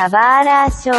河原町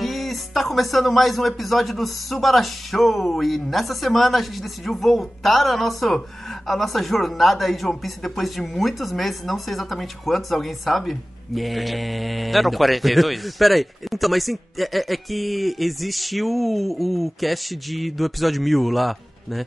e Está começando mais um episódio do Subara Show e nessa semana a gente decidiu voltar a, nosso, a nossa jornada aí de One Piece depois de muitos meses, não sei exatamente quantos, alguém sabe? É, yeah. Não eram 42? Peraí, então, mas sim, é, é, é que existiu o, o cast de, do episódio 1000 lá, né?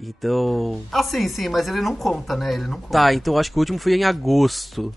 Então. Ah, sim, sim, mas ele não conta, né? Ele não conta. Tá, então acho que o último foi em agosto.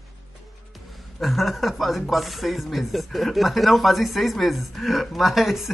fazem quase seis meses. Mas, não, fazem seis meses. Mas.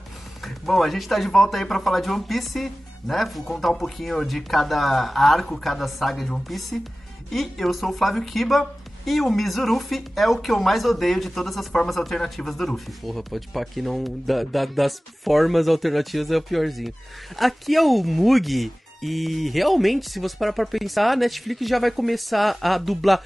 Bom, a gente tá de volta aí pra falar de One Piece, né? Vou contar um pouquinho de cada arco, cada saga de One Piece. E eu sou o Flávio Kiba. E o Mizuruffy é o que eu mais odeio de todas as formas alternativas do Luffy. Porra, pode pá que não. da- da- das formas alternativas é o piorzinho. Aqui é o Mug. E realmente, se você parar pra pensar, a Netflix já vai começar a dublar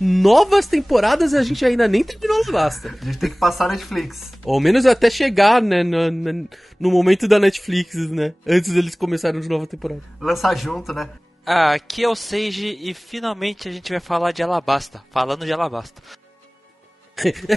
novas temporadas e a gente ainda nem terminou a basta. A gente tem que passar a Netflix. Ou ao menos até chegar, né, no, no- no momento da Netflix, né? Antes deles começarem de nova temporada. Lançar junto, né? Ah, aqui é o Seiji e finalmente a gente vai falar de Alabasta. Falando de Alabasta.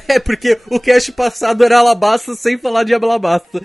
É, porque o cast passado era Alabasta sem falar de Alabasta.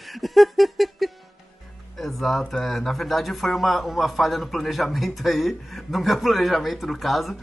Exato, é. Na verdade foi uma, uma falha no planejamento aí, no meu planejamento no caso,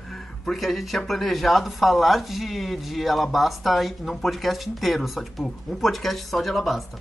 porque a gente tinha planejado falar de, de Alabasta em- num podcast inteiro, só tipo, um podcast só de Alabasta.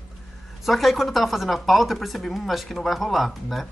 Só que aí quando eu tava fazendo a pauta eu percebi, hum, acho que não vai rolar, né?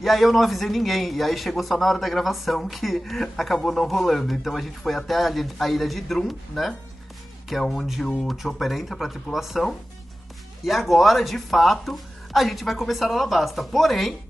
E aí eu não avisei ninguém, e aí chegou só na hora da gravação que acabou não rolando. Então a gente foi até a, ilha- de Drum, né? Que é onde o Chopper entra pra tripulação. E agora, de fato, a gente vai começar a Alabasta. Porém,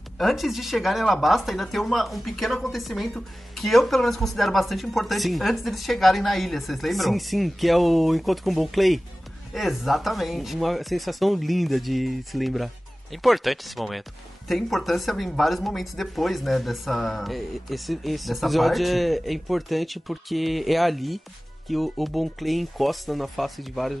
antes de chegar em Alabasta, ainda tem uma, um pequeno acontecimento que eu, pelo menos, considero bastante importante Sim. antes deles chegarem na ilha. Vocês lembram? Sim, sim, que é o Encontro com o Bon Clay. Exatamente. Uma sensação linda de se lembrar. É importante esse momento. Tem importância em vários momentos depois, né, dessa... É, Esse, esse Dessa episódio parte? é, é importante porque é ali que o, o Bon Clay encosta na face de vários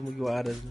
Mugiwaras. né?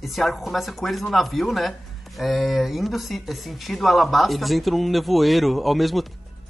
Esse arco começa com eles no navio, né? É, indo se, é, sentido Alabasta. Eles entram num nevoeiro ao mesmo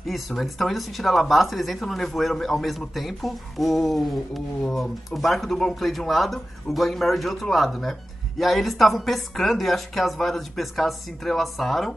Isso, eles estão indo sentido Alabasta, eles entram no nevoeiro ao mesmo tempo, o, o, o barco do Bon Clay de um lado, o Going Merry de outro lado, né? E aí eles estavam pescando e acho que as varas de pescar se entrelaçaram,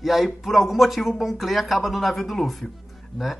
e aí por algum motivo o Bon Clay acaba no navio do Luffy, né?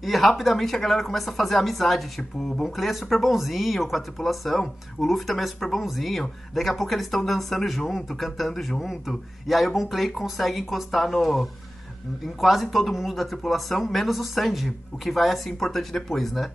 E rapidamente a galera começa a fazer amizade, tipo, o Bon Clay é super bonzinho com a tripulação, o Luffy também é super bonzinho, daqui a pouco eles estão dançando junto, cantando junto, e aí o Bon Clay consegue encostar no, em quase todo mundo da tripulação, menos o Sanji, o que vai ser importante depois, né?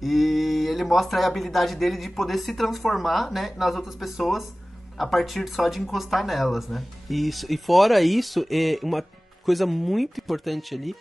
E ele mostra a habilidade dele de poder se transformar, né, nas outras pessoas a partir só de encostar nelas, né? Isso, e fora isso, é uma coisa muito importante ali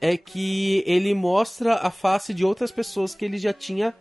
é que ele mostra a face de outras pessoas que ele já tinha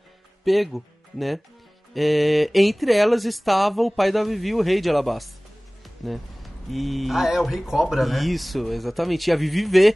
pego, né? É, entre elas estava o pai da Vivi, o rei de Alabasta, né? E Ah, é, o Rei Cobra, né? isso, exatamente. E a Vivi vê,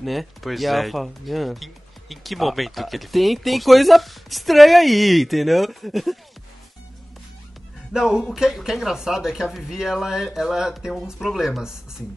né? Pois e é. fala, "Ah, Em, em que momento que ele tem tem coisa estranha aí, entendeu? Não, o que, é, o que é engraçado é que a Vivi, ela, é- ela tem alguns problemas, assim.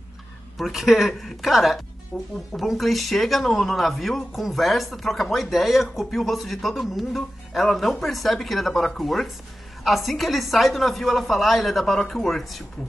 Porque, cara, o, o, o Bon Clay chega no, no navio, conversa, troca uma ideia, copia o rosto de todo mundo, ela não percebe que ele é da Baroque Works. Assim que ele sai do navio, ela fala, ah, ele é da Baroque Works, tipo...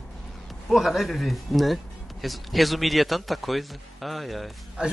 Porra, né, Vivi? Né? Resu- resumiria tanta coisa. Ai, ai.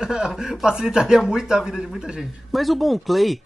Facilitaria muito a vida de muita gente. Mas o Bon Clay,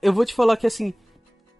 eu vou te falar que assim,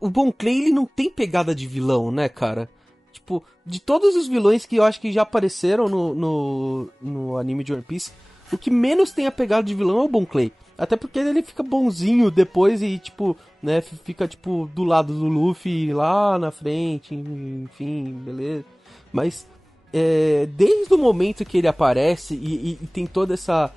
o Bon Clay ele não tem pegada de vilão, né, cara? Tipo, de todos os vilões que eu acho que já apareceram no, no, no anime de One Piece, o que menos tem a pegada de vilão é o Bon Clay. Até porque ele fica bonzinho depois e, tipo, né, fica, tipo, do lado do Luffy lá na frente, enfim, beleza. Mas, é, desde o momento que ele aparece e, e- e tem toda essa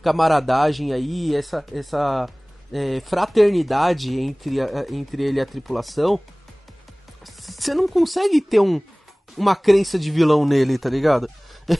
camaradagem aí, essa, essa é, fraternidade entre, a- entre ele e a tripulação, você não consegue ter um, uma crença de vilão nele, tá ligado?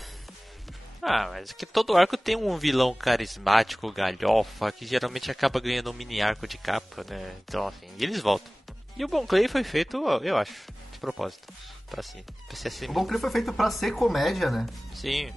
Ah, mas é que todo arco tem um vilão carismático, galhofa, que geralmente acaba ganhando um mini arco de capa, né? Então, assim, e eles voltam. E o Bon Clay foi feito, eu acho, de propósito. Pra, assim, pra ser assim. O Bon Clay foi feito pra ser comédia, né? Sim.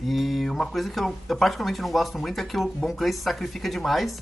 E uma coisa que eu, eu particularmente não gosto muito é que o Bon Clay se sacrifica demais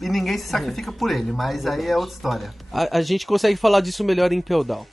e ninguém se sacrifica por ele, mas aí é outra história. A, a gente consegue falar disso melhor em Peldown.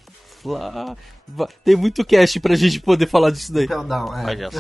Lá, tem muito cast pra gente poder falar disso daí. Pell down, é. Olha só.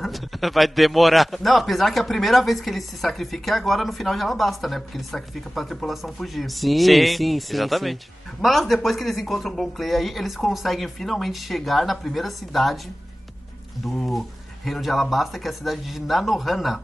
Vai demorar. Não, apesar que a primeira vez que ele se sacrifica é agora no final de Alabasta, né? Porque ele se sacrifica pra tripulação fugir. Sim, sim, sim. Exatamente. Mas depois que eles encontram o Bon Clay aí, eles conseguem finalmente chegar na primeira cidade do reino de Alabasta, que é a cidade de Nanohana,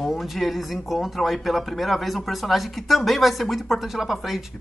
onde eles encontram aí pela primeira vez um personagem que também vai ser muito importante lá pra frente.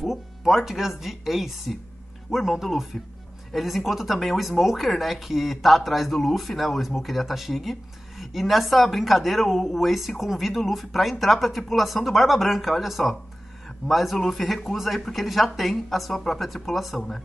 O Portugas de Ace, o irmão do Luffy. Eles encontram também o Smoker, né, que tá atrás do Luffy, né, o Smoker e a Tashigi. E nessa brincadeira, o, o Ace convida o Luffy pra entrar pra tripulação do Barba Branca, olha só. Mas o Luffy recusa aí porque ele já tem a sua própria tripulação, né?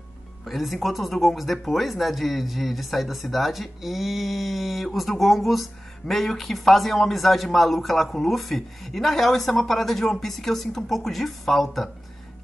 Eles encontram os Dugongos depois, né, de, de, de sair da cidade. E os Dugongos meio que fazem uma amizade maluca lá com o Luffy. E na real, isso é uma parada de One Piece que eu sinto um pouco de falta.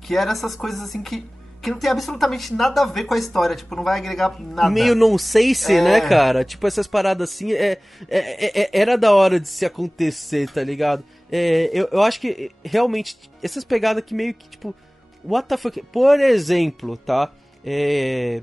Que era essas coisas assim que, que não tem absolutamente nada a ver com a história. Tipo, não vai agregar nada. Meio não sei se, É. né, cara? Tipo, essas paradas assim, é, é- é- era da hora de se acontecer, tá ligado? É, eu, eu acho que, realmente, essas pegadas que meio que, tipo, what the fuck? Por exemplo, tá? É,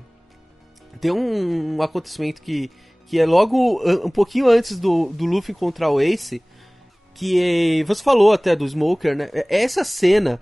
tem um acontecimento que, que é logo um pouquinho antes do, do Luffy encontrar o Ace, que é- você falou até do Smoker, né? É Essa cena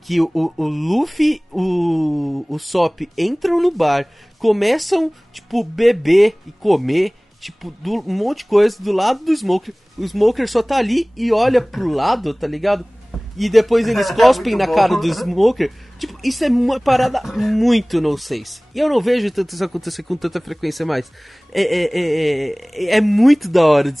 que o, o, o Luffy, o, o Sop entram no bar, começam, tipo, beber e comer, tipo, do, um monte de coisa do lado do Smoker. O Smoker só tá ali e olha pro lado, tá ligado? E depois eles cospem Muito na bom. cara do Smoker. Tipo, isso é uma parada muito no seis. E eu não vejo tanto isso acontecer com tanta frequência mais. É, é, é, é, é muito da hora de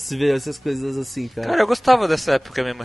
se ver essas coisas assim, cara. Cara, eu gostava dessa época mesmo,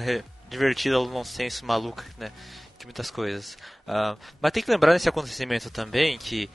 divertida, nonsense, maluca, né? De muitas coisas. Ah, mas tem que lembrar nesse acontecimento também que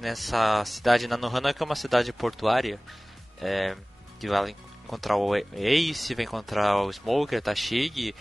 nessa cidade Nanohana, que é uma cidade portuária, é, que vai encontrar o Ace, vai encontrar o Smoker, Tashig, o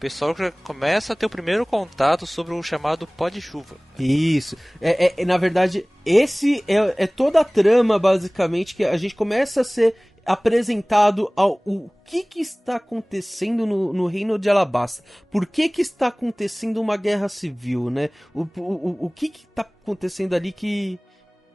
pessoal já começa a ter o primeiro contato sobre o chamado pó de chuva. Isso. É, é- é, na verdade, esse é, é toda a trama, basicamente, que a gente começa a ser apresentado ao o que, que está acontecendo no, no reino de Alabasta. Por que, que está acontecendo uma guerra civil, né? O, o, o- que que está acontecendo ali que,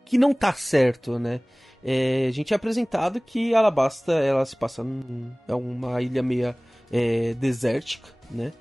que não tá certo, né? É, a gente é apresentado que Alabasta ela se passa num, é uma ilha meia é, desértica, né?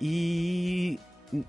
E,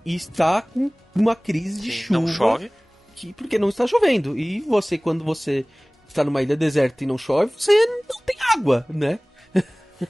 e está com uma crise de Sim, chuva não chove. que porque não está chovendo. E você, quando você está numa ilha deserta e não chove, você não tem água, né?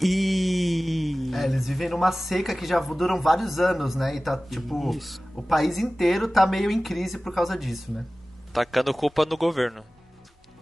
e. É, eles vivem numa seca que já duram vários anos, né? E tá, tipo, Isso. o país inteiro tá meio em crise por causa disso, né? Tacando culpa no governo.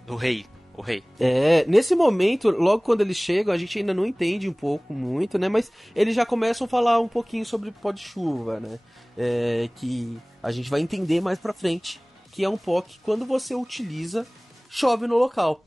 Do rei. O rei. É, nesse momento, logo quando eles chegam, a gente ainda não entende um pouco muito, né? Mas eles já começam a falar um pouquinho sobre pó de chuva, né? É, que a gente vai entender mais pra frente, que é um pó que quando você utiliza, chove no local.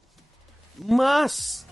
Mas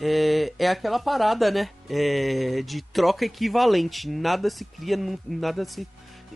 é, é aquela parada, né? É, de troca equivalente. Nada se cria, nada se,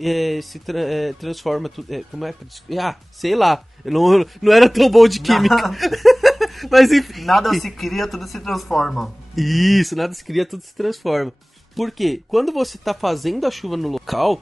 é, se tra- é, transforma. é, como é? Ah, sei lá. Eu não, não era tão bom de química. Mas enfim. Nada se cria, tudo se transforma. Isso, nada se cria, tudo se transforma. Porque quando você tá fazendo a chuva no local,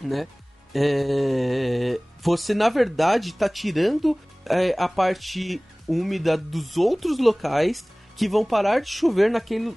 né? é, você na verdade tá tirando é, a parte úmida dos outros locais que vão parar de chover naquele.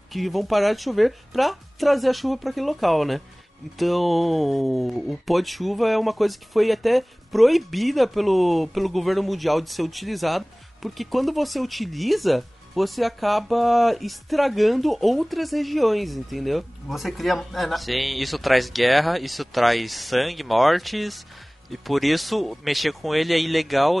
que vão parar de chover pra trazer a chuva para aquele local, né? Então, o pó de chuva é uma coisa que foi até proibida pelo, pelo governo mundial de ser utilizado, porque quando você utiliza, você acaba estragando outras regiões, entendeu? Você cria. é, na- Sim, isso traz guerra, isso traz sangue, mortes. E por isso, mexer com ele é ilegal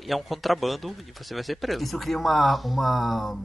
e é um contrabando e você vai ser preso. Isso cria uma, uma,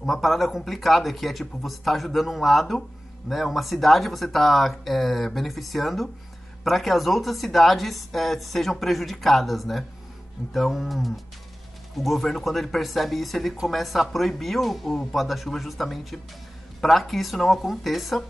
uma parada complicada, que é tipo, você tá ajudando um lado, né? Uma cidade você tá é, beneficiando para que as outras cidades é, sejam prejudicadas, né? Então, o governo, quando ele percebe isso, ele começa a proibir o, o da chuva justamente para que isso não aconteça.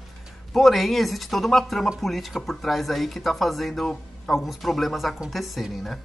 Porém, existe toda uma trama política por trás aí que tá fazendo alguns problemas acontecerem, né?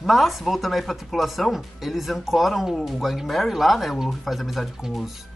Mas, voltando aí pra tripulação, eles ancoram o, o Going Mary lá, né? O Luffy faz amizade com os,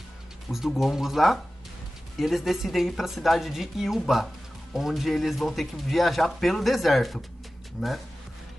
os do Gongos lá. E eles decidem ir pra cidade de Iuba, onde eles vão ter que viajar pelo deserto, né?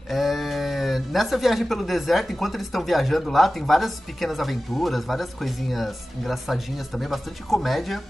É, nessa viagem pelo deserto, enquanto eles estão viajando lá, tem várias pequenas aventuras, várias coisinhas engraçadinhas também, bastante comédia.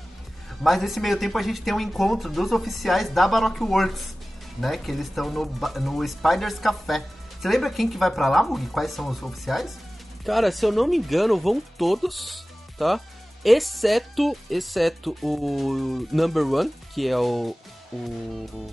Mas nesse meio tempo a gente tem um encontro dos oficiais da Baroque Works, né? Que eles estão no, no Spiders Café. Você lembra quem que vai pra lá, Mug? Quais são os oficiais? Cara, se eu não me engano, vão todos, tá? Exceto, exceto o Number One, que é o, o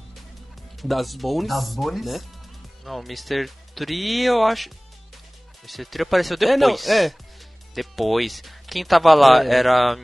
das Bones, Das Bones. né? Não, o Mr. Tree eu acho. Mr. Tree apareceu É, não, depois. é. Depois. Quem tava lá É. era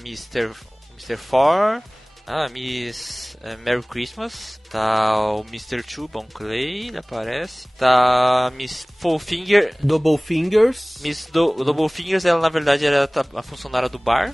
Mr. Mr. Four. Ah, Miss eh, Merry Christmas. Tá o Mr. Two, Bon Clay, ele aparece. Tá Miss Fullfinger. Double Fingers. Miss Do Double Fingers, ela na verdade era a funcionária do bar.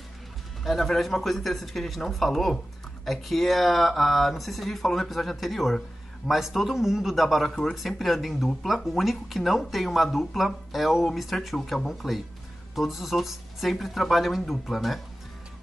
É, na verdade, uma coisa interessante que a gente não falou é que a, a- não sei se a gente falou no episódio anterior, mas todo mundo da Baroque Works sempre anda em dupla. O único que não tem uma dupla é o Mr. Two, que é o Bon Clay. Todos os outros sempre trabalham em dupla, né?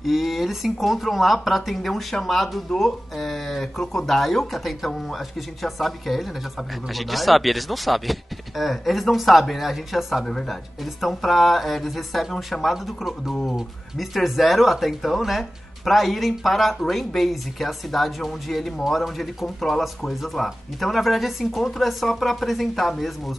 E eles se encontram lá pra atender um chamado do é, Crocodile, que até então acho que a gente já sabe que é ele, né? Já sabe que é o A Crocodile. gente sabe, eles não sabem. É, eles não sabem, né? A gente já sabe, é verdade. Eles estão pra. é, eles recebem um chamado do, do Mr. Zero até então, né? Pra irem para Rain Base, que é a cidade onde ele mora, onde ele controla as coisas lá. Então, na verdade, esse encontro é só pra apresentar mesmo os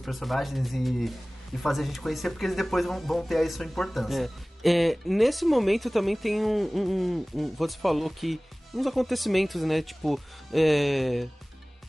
personagens e, e fazer a gente conhecer, porque eles depois vão, vão ter aí sua importância. É. É, nesse momento também tem um, um- um- Você falou que. Uns acontecimentos, né? Tipo. É.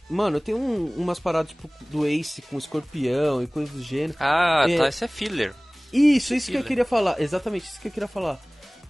Mano, tem um- umas paradas tipo do Ace com escorpião e coisas do gênero. Ah, É. tá, esse é filler. Isso, isso que eu Filler. queria falar. Exatamente, isso que eu queria falar.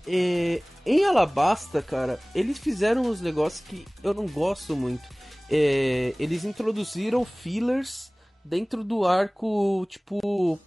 É, em Alabasta, cara, eles fizeram uns negócios que eu não gosto muito. É, eles introduziram fillers dentro do arco, tipo.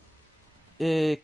é,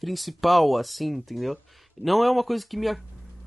principal, assim, entendeu? Não é uma coisa que me.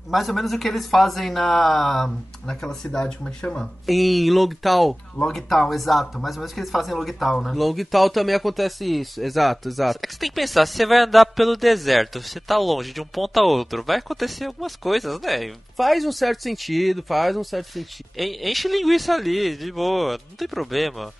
Mais ou menos o que eles fazem na. naquela cidade, como é que chama? Em Logtown. Logtown, exato. Mais ou menos o que eles fazem em Logtown, né? Logtown também acontece isso. Exato, exato. É que você tem que pensar, se você vai andar pelo deserto, você tá longe de um ponto a outro, vai acontecer algumas coisas, né? Faz um certo sentido, faz um certo sentido. En- Enche linguiça ali, de boa, não tem problema.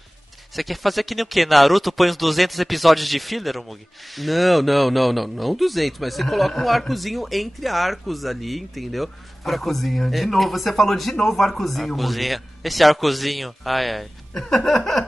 Você quer fazer que nem o que? Naruto põe uns 200 episódios de filler, Mug? Não, não, não, não, não 200, mas você coloca um arcozinho entre arcos ali, entendeu? Pra Arcozinho. De novo, você falou de novo arcozinho, Mugi. Arcozinho. Esse arcozinho. Ai, ai.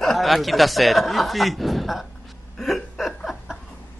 Ah, quinta série. Enfim.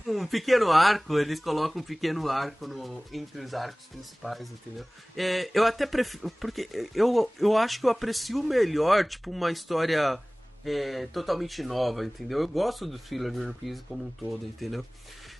Um pequeno arco, eles colocam um pequeno arco no, entre os arcos principais, entendeu? É, eu até prefiro. Porque eu, eu acho que eu aprecio melhor, tipo, uma história é, totalmente nova, entendeu? Eu gosto do thriller do One Piece como um todo, entendeu?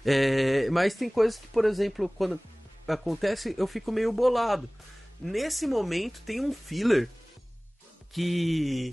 É, mas tem coisas que, por exemplo, quando acontece, eu fico meio bolado. Nesse momento tem um filler que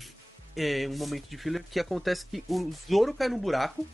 é um momento de filler que acontece que o Zoro cai num buraco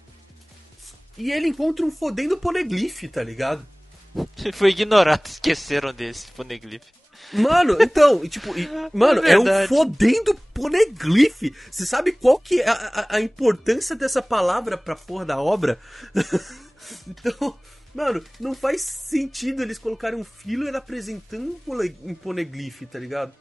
e ele encontra um fodendo poneglyph, tá ligado? Foi ignorado, esqueceram desse poneglyph. Mano, então, e, tipo, e- mano, É é, um fodendo poneglyph. Você sabe qual que é a, a- importância dessa palavra pra porra da obra? então, mano, não faz sentido eles colocarem um filler apresentando um poneglyph, tá ligado?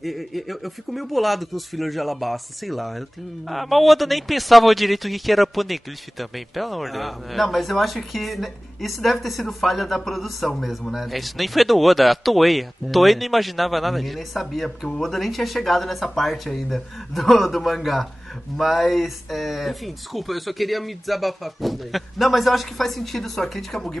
Eu, eu, eu fico meio bolado com os fillers de Alabasta, sei lá, eu tenho... Ah, mas o Oda nem pensava direito o que era poneglyph também, pelo amor de Ah, Deus. né? Não, mas eu acho que isso deve ter sido falha da produção mesmo, né? É, Isso nem foi do Oda, a Toei. A Toei não imaginava nada Ninguém disso. nem sabia, porque o Oda nem tinha chegado nessa parte ainda do, do mangá. Mas, é... Enfim, desculpa, eu só queria me desabafar com isso daí. Não, mas eu acho que faz sentido sua crítica, Mugi,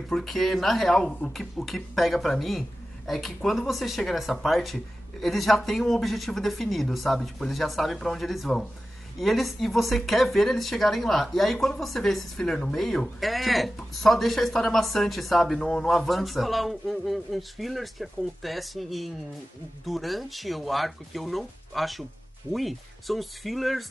porque, na real, o que, o que pega pra mim é que quando você chega nessa parte, eles já têm um objetivo definido, sabe? Tipo, eles já sabem pra onde eles vão. E, eles, e você quer ver eles chegarem lá. E aí, quando você vê esses filler no meio, É. tipo, só deixa a história maçante, sabe? Não, não Deixa eu te avança. falar um- um- uns fillers que acontecem em, durante o arco que eu não acho ruim são os fillers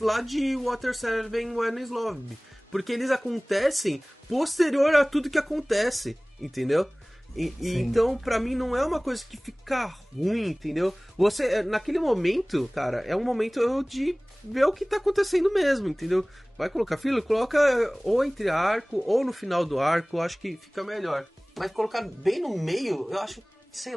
lá de Water 7 When Love. Porque eles acontecem posterior a tudo que acontece, entendeu? E, e então, pra mim, não é uma coisa que fica ruim, entendeu? Você, naquele momento, cara, é um momento de ver o que tá acontecendo mesmo, entendeu? vai colocar filler, coloca ou entre arco ou no final do arco, acho que fica melhor. Mas colocar bem no meio, eu acho, sei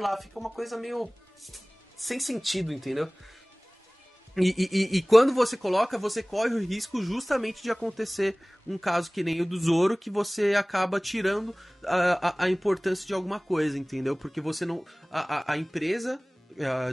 lá, fica uma coisa meio sem sentido, entendeu? E, e, e, quando você coloca, você corre o risco justamente de acontecer um caso que nem o do Zoro, que você acaba tirando a, a, a importância de alguma coisa, entendeu? Porque você não. A, a, empresa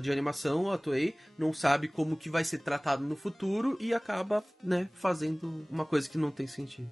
de animação, a Toei, não sabe como que vai ser tratado no futuro e acaba, né, fazendo uma coisa que não tem sentido.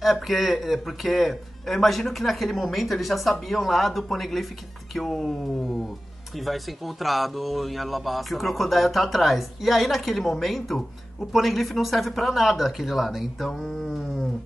É, porque, é porque eu imagino que naquele momento eles já sabiam lá do Poneglyph que, que o que vai ser encontrado em Alabasta. Que o Crocodile tá atrás. E aí, naquele momento, o Poneglyph não serve para nada, aquele lá, né? Então.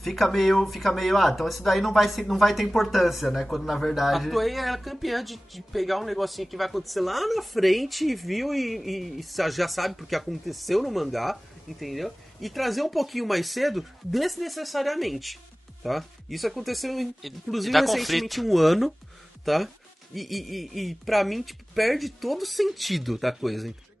Fica meio, fica meio, ah, então isso daí não vai, ser, não vai ter importância, né? Quando na verdade. A Toei é campeã de, de, pegar um negocinho que vai acontecer lá na frente, viu e, e, já sabe porque aconteceu no mangá, entendeu? E trazer um pouquinho mais cedo, desnecessariamente, tá? Isso aconteceu, inclusive, recentemente conflito. um ano, tá? E, e, e, pra mim, tipo, perde todo o sentido da coisa.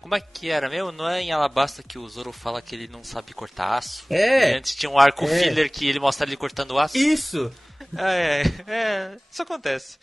Como é que era mesmo? Não é em Alabasta que o Zoro fala que ele não sabe cortar aço? É. E antes tinha um arco é. filler que ele mostra ele cortando aço? Isso! É, é, é isso acontece.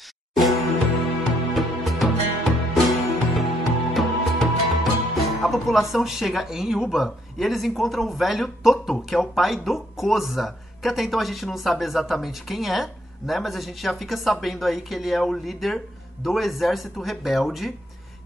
A população chega em Yuba e eles encontram o velho Toto, que é o pai do Koza, que até então a gente não sabe exatamente quem é, né? Mas a gente já fica sabendo aí que ele é o líder do exército rebelde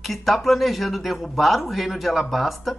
que está planejando derrubar o reino de Alabasta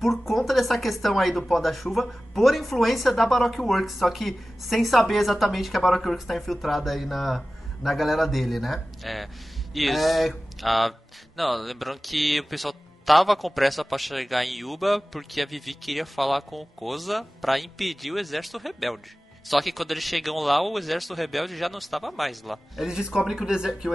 por conta dessa questão aí do pó da chuva, por influência da Baroque Works, só que sem saber exatamente que a Baroque Works está infiltrada aí na, na galera dele, né? É, isso. É... Ah, não, lembrando que o pessoal tava com pressa para chegar em Yuba porque a Vivi queria falar com o Koza para impedir o exército rebelde. Só que quando eles chegam lá, o exército rebelde já não estava mais lá. Eles descobrem que o, que o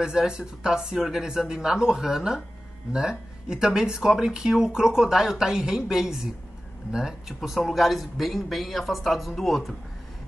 exército está se organizando em Nanohana, né? E também descobrem que o Crocodile está em Rainbase, né? Tipo, são lugares bem, bem afastados um do outro.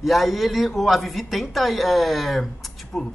E aí ele, o, a Vivi tenta, é, tipo,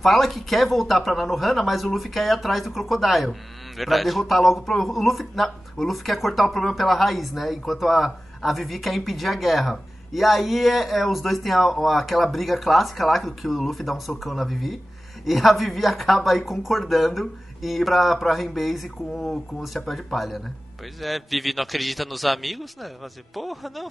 fala que quer voltar pra Nanohana, mas o Luffy quer ir atrás do Crocodile. Hum, pra derrotar logo o problema. O Luffy, na, o Luffy quer cortar o problema pela raiz, né? Enquanto a, a Vivi quer impedir a guerra. E aí é, é, os dois têm a, a, aquela briga clássica lá, que, que, o Luffy dá um socão na Vivi. E a Vivi acaba aí concordando em ir pra, pra Rainbase com, com o chapéu de palha, né? Pois é, Vivi não acredita nos amigos, né? Assim, porra, não,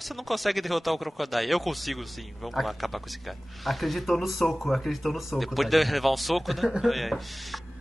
você não consegue derrotar o Crocodile. Eu consigo sim, vamos Ac acabar com esse cara. Acreditou no soco, acreditou no soco. Depois tá de levar um soco, né? ai, ai.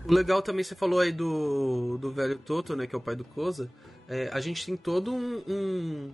O legal também, você falou aí do, do velho Toto, né? Que é o pai do Koza. É, a gente tem todo um, um,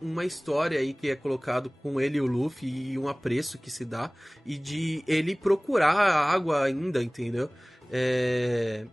uma história aí que é colocado com ele e o Luffy e um apreço que se dá e de ele procurar água ainda, entendeu? É...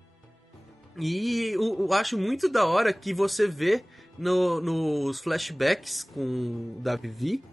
E eu, eu, acho muito da hora que você vê no, nos flashbacks com Davi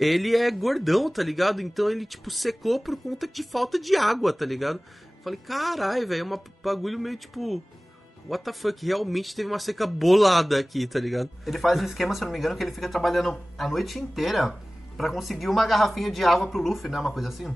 ele é gordão, tá ligado? Então ele, tipo, secou por conta de falta de água, tá ligado? Falei, caralho, velho, é um bagulho meio, tipo, what the fuck, realmente teve uma seca bolada aqui, tá ligado? Ele faz um esquema, se eu não me engano, que ele fica trabalhando a noite inteira para conseguir uma garrafinha de água pro Luffy, né? Uma coisa assim.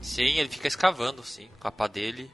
Sim, ele fica escavando, sim, com a pá dele.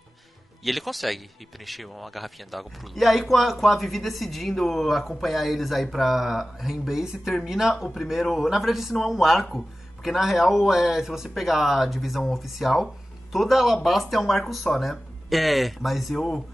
E ele consegue e preencher uma garrafinha d'água pro Luffy. E aí, com a, com a Vivi decidindo acompanhar eles aí pra Rainbase, termina o primeiro... Na verdade, isso não é um arco, porque na real, é, se você pegar a divisão oficial, toda Alabasta é um arco só, né? É. Mas eu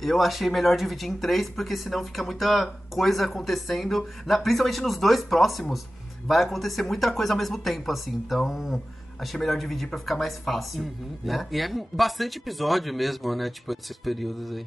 eu achei melhor dividir em três, porque senão fica muita coisa acontecendo. Na, principalmente nos dois próximos, vai acontecer muita coisa ao mesmo tempo, assim. Então, achei melhor dividir para ficar mais fácil. Uhum, né? E é bastante episódio mesmo, né? Tipo, esses períodos aí.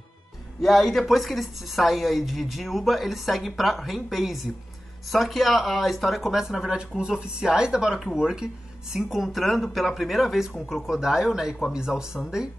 E aí, depois que eles saem aí de, de Uba, eles seguem pra Rainbase. Só que a, a, história começa, na verdade, com os oficiais da Baroque Work se encontrando pela primeira vez com o Crocodile, né? E com a Misal Sunday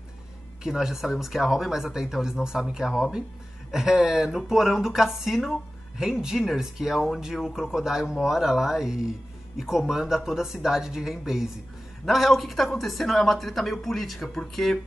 que nós já sabemos que é a Robin, mas até então eles não sabem que é a Robin, é, no porão do cassino Rendiners, que é onde o Crocodile mora lá e, e comanda toda a cidade de Rainbase. Na real, o que está acontecendo é uma treta meio política, porque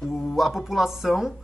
o, a população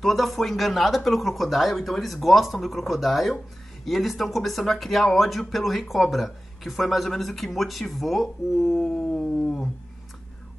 toda foi enganada pelo Crocodile, então eles gostam do Crocodile e eles estão começando a criar ódio pelo Rei Cobra, que foi mais ou menos o que motivou o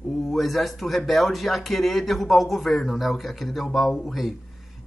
o exército rebelde a querer derrubar o governo, né? A querer derrubar o, o rei.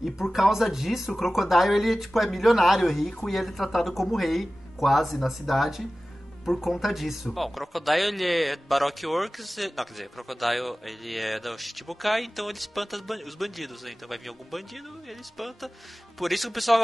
E por causa disso, o Crocodile ele tipo é milionário, rico e ele é tratado como rei quase na cidade por conta disso. Bom, o Crocodile ele é Baroque Works, não, quer dizer, o Crocodile ele é da Shichibukai, então ele espanta os bandidos, né? Então vai vir algum bandido, ele espanta. Por isso que o pessoal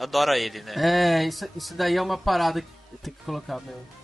adora ele, né? É, isso, isso daí é uma parada que tem que colocar mesmo.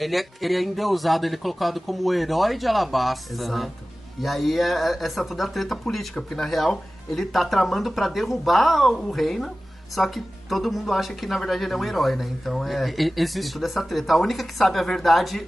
Ele é, ele é endeusado, ele é colocado como o herói de Alabasta, Exato. né? E aí é essa toda a treta política, porque na real ele tá tramando para derrubar o reino, só que todo mundo acha que na verdade ele é um herói, né? Então é. Existe- toda essa treta. A única que sabe a verdade.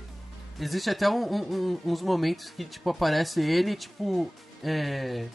Existe até um- um- uns momentos que, tipo, aparece ele, tipo, é.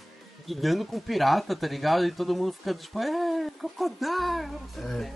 Ligando com pirata, tá ligado? E todo mundo fica tipo, é, crocodile, não sei o quê.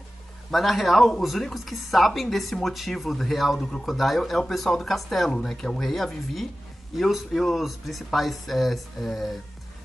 Mas na real, os únicos que sabem desse motivo real do Crocodile é o pessoal do castelo, né? Que é o rei, a Vivi e os, e os principais é, é,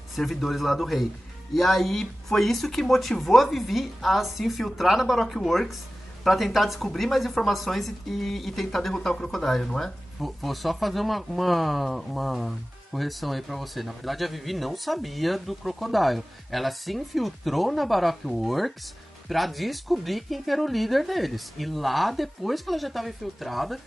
servidores lá do rei. E aí foi isso que motivou a Vivi a se infiltrar na Baroque Works pra tentar descobrir mais informações e, e- e tentar derrotar o Crocodile, não é? Vou, vou só fazer uma, uma, uma correção aí pra você. Na verdade, a Vivi não sabia do Crocodile. Ela se infiltrou na Baroque Works pra descobrir quem que era o líder deles. E lá, depois que ela já estava infiltrada,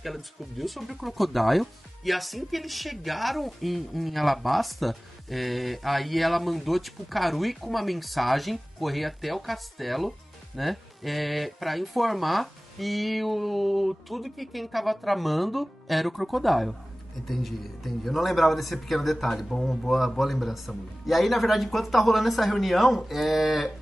que ela descobriu sobre o Crocodile. E assim que eles chegaram em, em Alabasta, é, aí ela mandou, tipo, Karui com uma mensagem correr até o castelo, né? É, para informar que o, tudo que quem tava tramando era o Crocodile. Entendi, entendi. Eu não lembrava desse pequeno detalhe. Bom, boa, boa lembrança, Samuel. E aí, na verdade, enquanto tá rolando essa reunião, é,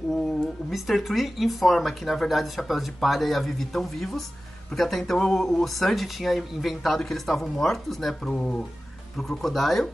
o, o Mr. Tree informa que, na verdade, os Chapéus de Palha e a Vivi estão vivos. Porque até então o, o Sandy tinha inventado que eles estavam mortos, né, pro, pro Crocodile.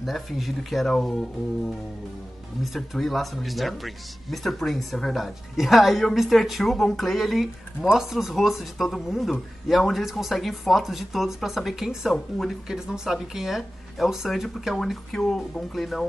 Né, fingido que era o, o, o Mr. Tree lá, se não me Mr. engano. Prince. Mr. Prince, é verdade. E aí o Mr. Two, o Bon Clay, ele mostra os rostos de todo mundo e é onde eles conseguem fotos de todos pra saber quem são. O único que eles não sabem quem é é o Sandy, porque é o único que o Bon Clay não,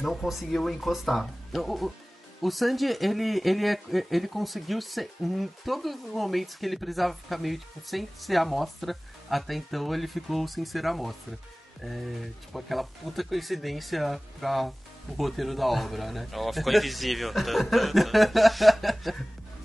não conseguiu encostar. O, o, o Sandy, ele, ele, é, ele conseguiu ser, em todos os momentos que ele precisava ficar meio tipo sem ser amostra, até então ele ficou sem ser amostra. É, tipo aquela puta coincidência pra o roteiro da obra, né? Ó, ficou invisível.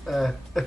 É.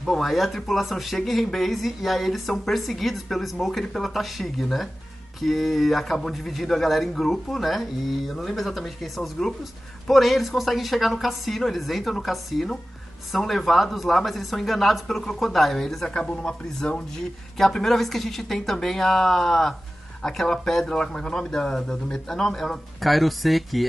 Bom, aí a tripulação chega em Rainbase e aí eles são perseguidos pelo Smoker e pela Tashig, né? Que acabam dividindo a galera em grupo, né? E eu não lembro exatamente quem são os grupos. Porém, eles conseguem chegar no cassino, eles entram no cassino, são levados lá, mas eles são enganados pelo Crocodile. Eles acabam numa prisão de. Que é a primeira vez que a gente tem também a. Aquela pedra lá, como é que é o nome da, da- do metal? É, nome- é o- Kairoseki,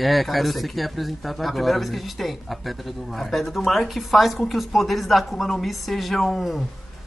é, Kairoseki. É apresentado é a agora. primeira vez né? que a gente tem. A Pedra do Mar. A Pedra do Mar que faz com que os poderes da Akuma no Mi sejam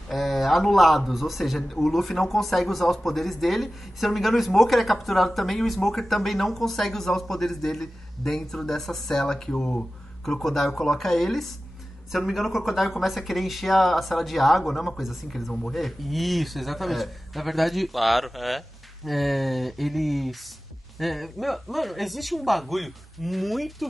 é, anulados. Ou seja, o Luffy não consegue usar os poderes dele. Se eu não me engano, o Smoker é capturado também e o Smoker também não consegue usar os poderes dele dentro dessa cela que o Crocodile coloca eles. Se eu não me engano, o Crocodile começa a querer encher a, a cela de água, não é uma coisa assim que eles vão morrer? Isso, exatamente. É. Na verdade, Claro, é. É, eles. é, meu, mano, existe um bagulho muito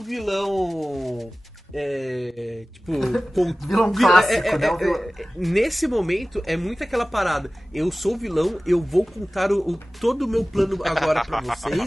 vilão. É, tipo, com- Vilão vil- clássico, é, é, né? Um é, vilão- é, nesse momento é muito aquela parada. Eu sou vilão, eu vou contar o, o- todo o meu plano agora pra vocês,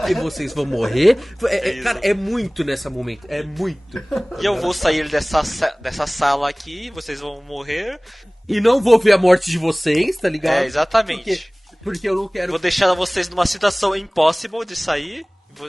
porque vocês vão morrer. É, é, cara, é muito nessa momento, é muito. E eu vou sair dessa, sa- dessa sala aqui, vocês vão morrer. E não vou ver a morte de vocês, tá ligado? É, exatamente. Porque, porque eu não quero Vou deixar vocês numa situação impossible de sair.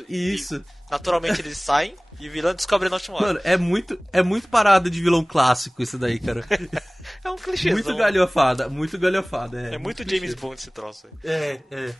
Isso. e, naturalmente eles saem e o vilão descobre na última hora. Mano, é muito, é muito parada de vilão clássico isso daí, cara. é um clichê. muito galhofada, muito galhofada. É, É muito clichê. James Bond esse troço aí. É, é.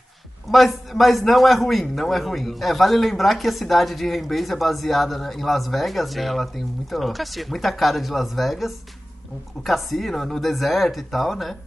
Mas, mas não é ruim, não é ruim. É, vale lembrar que a cidade de Rainbase é baseada na- em Las Vegas, né? Sim. Ela tem muita, um cassino. muita cara de Las Vegas. O, o cassino, no deserto e tal, né?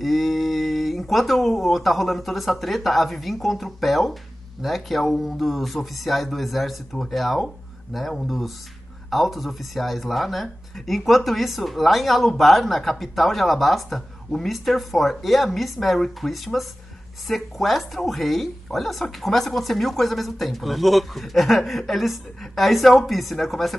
E enquanto o- tá rolando toda essa treta, a Vivi encontra o Pel, né? Que é um dos oficiais do exército real, né? Um dos altos oficiais lá, né? Enquanto isso, lá em Alubar, na capital de Alabasta, o Mr. For e a Miss Merry Christmas sequestram o rei. Olha só que começa a acontecer mil coisas ao mesmo tempo, né? Louco. Eles. É, isso é One Piece, né? Começa a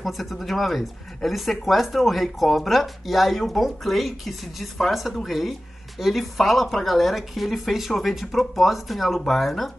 acontecer tudo de uma vez. Eles sequestram o rei Cobra e aí o Bon Clay, que se disfarça do rei, ele fala pra galera que ele fez chover de propósito em Alubarna,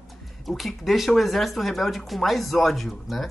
o que deixa o exército rebelde com mais ódio, né?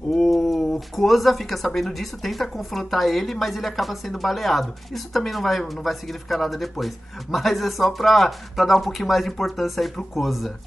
O Koza fica sabendo disso, tenta confrontar ele, mas ele acaba sendo baleado. Isso também não vai, não vai significar nada depois. Mas é só pra, pra dar um pouquinho mais de importância aí pro Koza.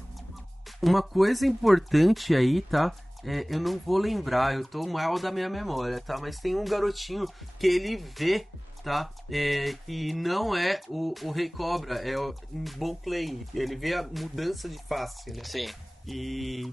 Uma coisa importante aí, tá? É, eu não vou lembrar, eu tô mal da minha memória, tá? Mas tem um garotinho que ele vê, tá? É, que não é o, o Rei Cobra, é o um Bon Clay. Ele vê a mudança de face, né? Sim. E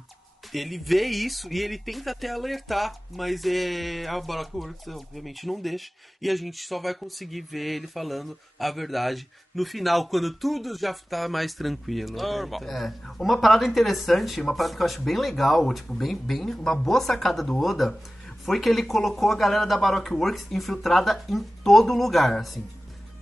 ele vê isso e ele tenta até alertar, mas é a Baroque Works obviamente não deixa e a gente só vai conseguir ver ele falando a verdade no final, quando tudo já tá mais tranquilo. né? Normal. Então, É. Uma parada interessante, uma parada que eu acho bem legal, tipo, bem, bem uma boa sacada do Oda, foi que ele colocou a galera da Baroque Works infiltrada em todo lugar, assim.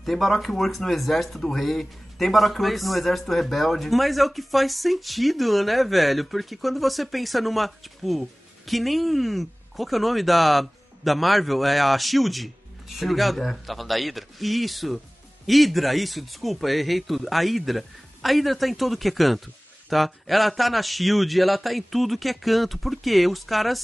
Tem Baroque Works no exército do rei, tem Baroque Works no exército rebelde. Mas é o que faz sentido, né, velho? Porque quando você pensa numa, tipo, que nem qual que é o nome da da Marvel? É a Shield. Shield, ligado? é. Tá falando da Hydra? Isso. Hydra, isso, desculpa, errei tudo. A Hydra. A Hydra tá em todo que é canto, tá? Ela tá na Shield, ela tá em tudo que é canto. Por quê? Os caras,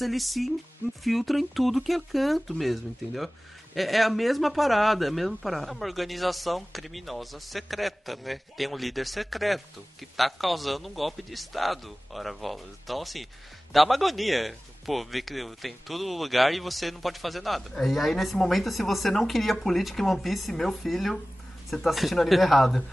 eles se infiltram em tudo que é canto mesmo, entendeu? É, é a mesma parada, é a mesma É parada. uma organização criminosa secreta, né? Tem um líder secreto que tá causando um golpe de estado, ora bolas. Então, assim, dá uma agonia. Pô, ver que tem todo lugar e você não pode fazer nada. É, E aí, nesse momento, se você não queria política em One Piece, meu filho, você tá assistindo anime errado.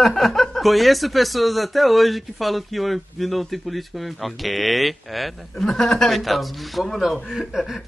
Conheço pessoas até hoje que falam que não tem política no One Piece. Ok, é, né? então, como não?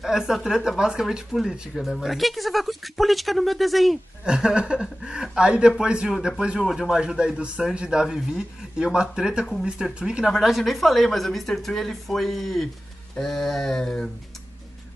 Essa treta é basicamente política, né? Mas Pra que, que você vai com política no meu desenho? Aí depois, de, depois de, de uma ajuda aí do Sanji e da Vivi e uma treta com o Mr. Tree, que na verdade eu nem falei, mas o Mr. Tree ele foi. é,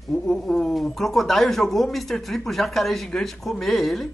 O, o, o Crocodile jogou o Mr. Tree pro jacaré gigante comer ele.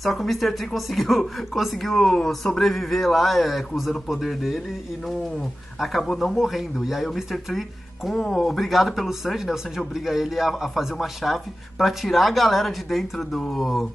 Só que o Mr. Tree conseguiu, conseguiu sobreviver lá é, usando o poder dele e não acabou não morrendo. E aí o Mr. Tree, com, obrigado pelo Sanji, né? O Sanji obriga ele a, a fazer uma chave pra tirar a galera de dentro do,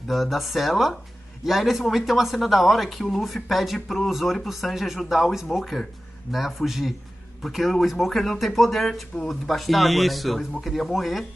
da, da cela. E aí nesse momento tem uma cena da hora que o Luffy pede pro Zoro e pro Sanji ajudar o Smoker, né, a fugir. Porque o Smoker não tem poder, tipo, debaixo d'água, né? Então o Smoker ia morrer.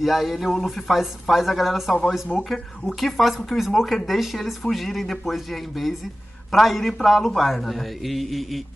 E aí ele, o Luffy faz, faz a galera salvar o Smoker, o que faz com que o Smoker deixe eles fugirem depois de Rainbase pra irem pra Lubarna, né? É, e, e-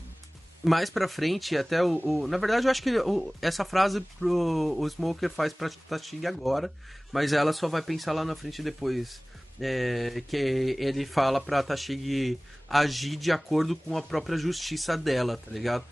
e mais pra frente, até o, o- Na verdade, eu acho que o- essa frase pro, o Smoker faz pra Tashig agora, mas ela só vai pensar lá na frente depois. É, que ele fala pra Tashig agir de acordo com a própria justiça dela, tá ligado?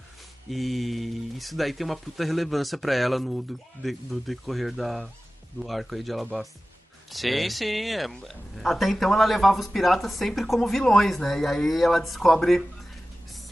E isso daí tem uma puta relevância pra ela no do, de- do decorrer da, do arco aí de Alabasta. Sim, sim. É, Até então ela levava os piratas sempre como vilões, né? E aí ela descobre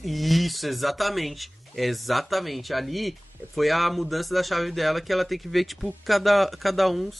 Isso, exatamente. Exatamente. Ali foi a mudança da chave dela que ela tem que ver, tipo, cada, cada um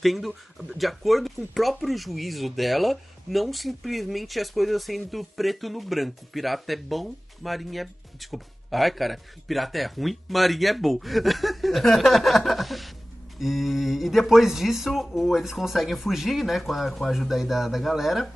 tendo, de acordo com o próprio juízo dela, não simplesmente as coisas sendo preto no branco. Pirata é bom, marinha é. Desculpa. Ai, cara. Pirata é ruim, marinha é bom. E, e depois disso, o- eles conseguem fugir, né? Com a, com a ajuda aí da, da galera.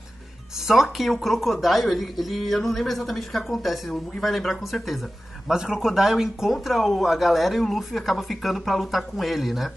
Só que o Crocodile, ele, ele. Eu não lembro exatamente o que acontece, o Mug vai lembrar com certeza. Mas o Crocodile encontra o- a galera e o Luffy acaba ficando pra lutar com ele, né?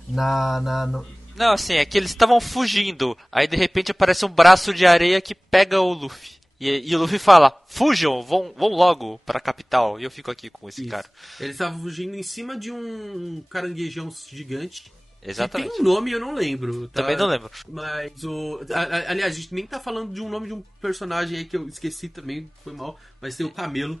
Na. na no- Não, assim, é que eles estavam fugindo. Aí de repente aparece um braço de areia que pega o Luffy. E, e o Luffy fala: Fujam, vão, vão logo pra capital. E eu fico aqui com esse Isso. cara. Eles estavam fugindo em cima de um caranguejão gigante. Que Exatamente. tem um nome, eu não lembro. tá? Também não lembro. Mas o. aliás, a gente nem tá falando de um nome de um personagem aí que eu esqueci também, foi mal. Mas tem o Camelo,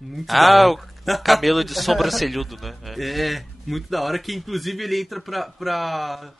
muito da Ah, hora. o camelo de sobrancelhudo, né? É. É, muito da hora, que inclusive ele entra pra. pra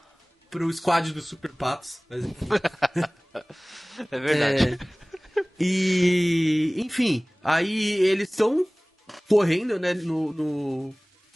pro squad dos Super Patos. Mas. É verdade. É, e. Enfim, aí eles estão correndo, né, no, no,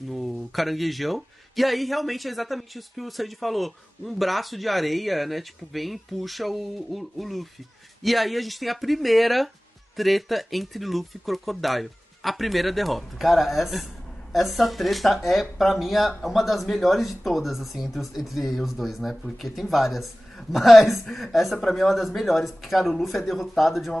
no caranguejão. E aí realmente é exatamente isso que o Sandy falou. Um braço de areia, né, tipo, vem e puxa o, o, o Luffy. E aí a gente tem a primeira treta entre Luffy e Crocodile. A primeira derrota. Cara, essa, essa treta é, pra mim, uma das melhores de todas, assim, entre os, entre os dois, né? Porque tem várias. Mas essa pra mim é uma das melhores. Porque, cara, o Luffy é derrotado de uma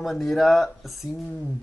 maneira, assim.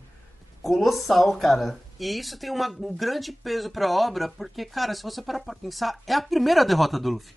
colossal, cara. e isso tem uma- um grande peso pra obra, porque, cara, se você parar pra pensar, é a primeira derrota do Luffy.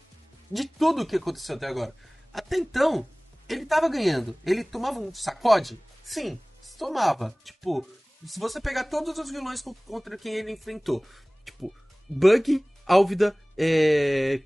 De tudo o que aconteceu até agora. Até então, ele tava ganhando. Ele tomava um sacode? Sim, tomava. Tipo, se você pegar todos os vilões co- contra quem ele enfrentou, tipo, Bug, Álvida, é,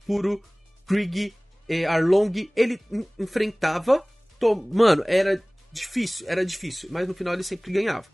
Krieg, é, Arlong, ele en- enfrentava. to- Mano, era difícil, era difícil, mas no final ele sempre ganhava.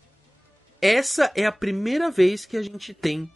Essa é a primeira vez que a gente tem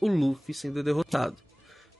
o Luffy sendo derrotado,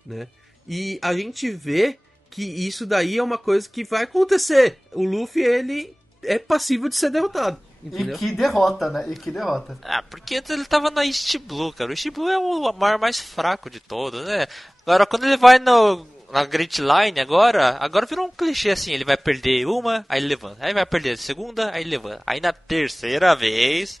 né? E a gente vê que isso daí é uma coisa que vai acontecer. O Luffy, ele é passível de ser derrotado, entendeu? E que derrota, né? E que derrota. Ah, porque ele tava na East Blue, cara. O East Blue é o mar mais fraco de todos, né? Agora, quando ele vai no, na Great Line, agora, agora virou um clichê assim: ele vai perder uma, aí ele levanta. Aí vai perder a segunda, aí ele levanta. Aí na terceira vez,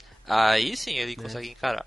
aí sim ele consegue encarar.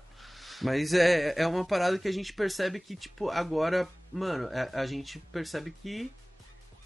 Mas é, é uma parada que a gente percebe que, tipo, agora, mano, a, a gente percebe que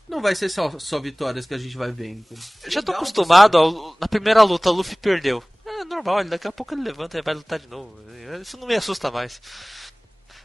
não vai ser só, só vitórias que a gente vai ver. entendeu? Eu já tô acostumado, ó, na primeira luta o Luffy perdeu. É normal, daqui a pouco ele levanta e vai lutar de novo. Isso não me assusta mais.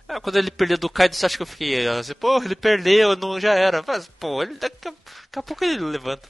Ah, quando ele perdeu do Kaido, você acha que eu fiquei assim, pô, ele perdeu, não já era. Mas, pô, ele daqui a, daqui a pouco ele levanta.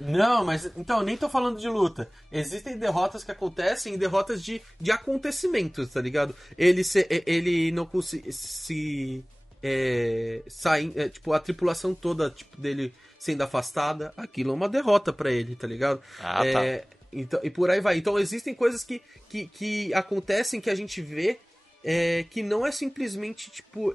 Não, mas então, nem tô falando de luta. Existem derrotas que acontecem e derrotas de, de acontecimentos, tá ligado? Ele, se, ele não conseguiu se. É, sair, é, tipo, a tripulação toda tipo, dele sendo afastada, aquilo é uma derrota pra ele, tá ligado? Ah, É, então, e por aí vai. Então existem coisas que, que, que acontecem que a gente vê é, que não é simplesmente, tipo,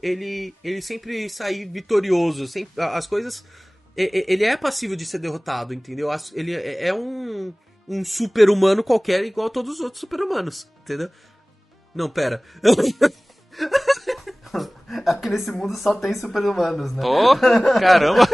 ele, ele sempre sair vitorioso. Sempre, as coisas. Ele é passível de ser derrotado, entendeu? Ele é é um, um super-humano qualquer, igual a todos os outros super-humanos, entendeu? Não, pera. É porque nesse mundo só tem super-humanos, né? Pô, caramba.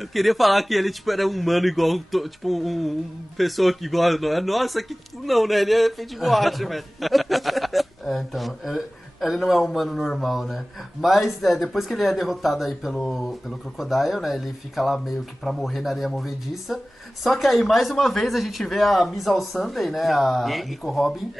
Eu queria falar que ele, tipo, era um humano igual, to- tipo, um, um pessoa que igual a nossa, que, tipo, não, né? Ele é feito de borracha, velho. É, então, ele, ele não é um humano normal, né? Mas é, depois que ele é derrotado aí pelo, pelo Crocodile, né? Ele fica lá meio que pra morrer na areia movediça. Só que aí, mais uma vez, a gente vê a Miss All Sunday, né? A E- Nico Robin.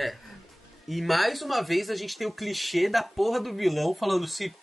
E mais uma vez a gente tem o clichê da porra do vilão falando se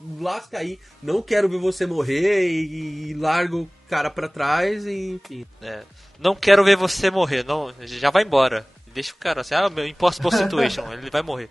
lasca aí, não quero ver você morrer e, e larga o cara pra trás e enfim. É, não quero ver você morrer, não, já vai embora. Deixa o cara assim, ah, meu impossible situation, ele vai morrer.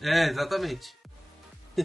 É, exatamente.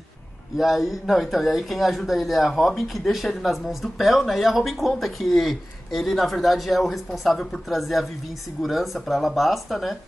E aí, não, então, e aí quem ajuda ele é a Robin, que deixa ele nas mãos do Pel, né? E a Robin conta que ele, na verdade, é o responsável por trazer a Vivi em segurança pra Alabasta, né?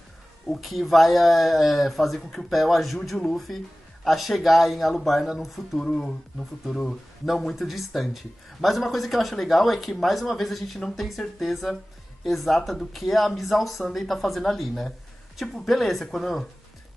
O que vai é, é, fazer com que o Pel ajude o Luffy a chegar em Alubarna num futuro, num futuro não muito distante. Mas uma coisa que eu acho legal é que, mais uma vez, a gente não tem certeza exata do que a Miss All Sunday tá fazendo ali, né? Tipo, beleza, quando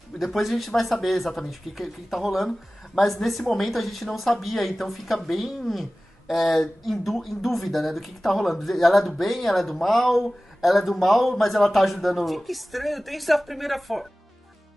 depois a gente vai saber exatamente o que, que, que tá rolando, mas nesse momento a gente não sabia, então fica bem é, em, em dúvida, né, do que, que tá rolando. Ela é do bem, ela é do mal, ela é do mal, mas ela tá ajudando. Fica estranho, desde a primeira forma.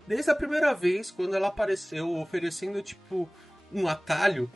Desde a primeira vez, quando ela apareceu oferecendo, tipo, um atalho,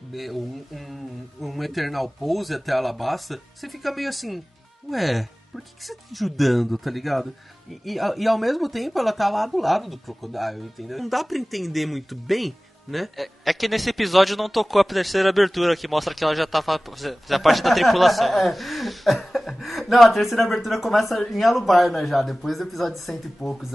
né, um, um, um Eternal Pose até a Alabasta, você fica meio assim, ué, por que, que você tá ajudando, tá ligado? E, e, e ao mesmo tempo ela tá lá do lado do Crocodile, entendeu? Não dá pra entender muito bem, né? É, é que nesse episódio não tocou a terceira abertura, que mostra que ela já tá fa- fazendo parte da tripulação. Não, a terceira abertura começa em Alubarna já, depois do episódio cento e poucos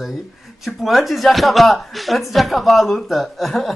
aí. Tipo, antes de acabar, antes de acabar a luta,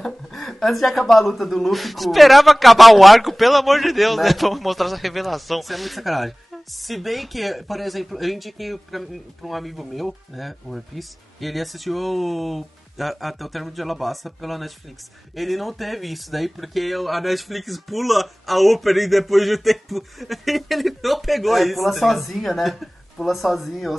antes de acabar a luta do Luffy com Esperava acabar o arco, pelo amor de Deus, né? Né? Pra mostrar essa revelação. Isso é muito sacanagem. Se bem que, por exemplo, eu indiquei pra, pra um amigo meu, né, o One Piece, e ele assistiu a- até o termo de Alabasta pela Netflix. Ele não teve isso daí porque a Netflix pula a opening depois de um tempo. ele não pegou É, isso. pula tá sozinha, né? Pula sozinho. Ou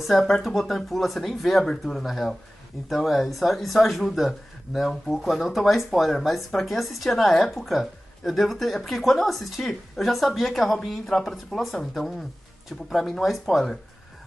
você aperta o botão e pula, você nem vê a abertura na real. Então é, isso, isso ajuda, né, um pouco a não tomar spoiler. Mas pra quem assistia na época, eu devo ter. É porque quando eu assisti, eu já sabia que a Robin ia entrar pra tripulação. Então, tipo, pra mim não é spoiler.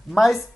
Mas,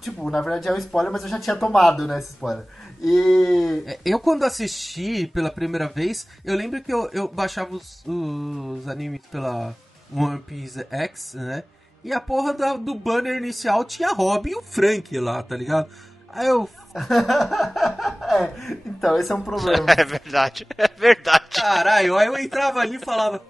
tipo, na verdade é um spoiler, mas eu já tinha tomado, né, esse spoiler. E. É, Eu quando assisti pela primeira vez, eu lembro que eu, eu baixava os, os animes pela One Piece X, né? E a porra do banner inicial tinha Robin e o Frank lá, tá ligado? Aí eu, É, então, esse é um problema. É verdade, é verdade. caralho, aí eu entrava ali e falava.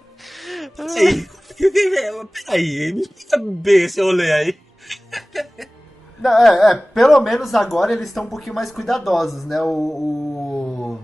Peraí, peraí, me explica bem esse rolê aí. Não, é, é, pelo menos agora eles estão um pouquinho mais cuidadosos, né? O, o,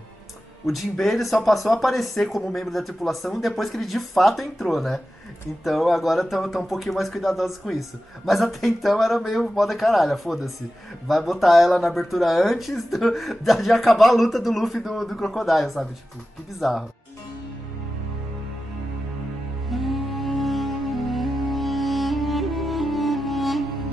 o Jinbei ele só passou a aparecer como membro da tripulação depois que ele de fato entrou, né? Então agora estão um pouquinho mais cuidadosos com isso. Mas até então era meio moda caralho, foda-se. Vai botar ela na abertura antes do- de acabar a luta do Luffy do, do Crocodile, sabe? Tipo, que bizarro.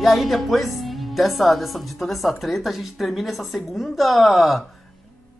E aí depois dessa, dessa, de toda essa treta, a gente termina essa segunda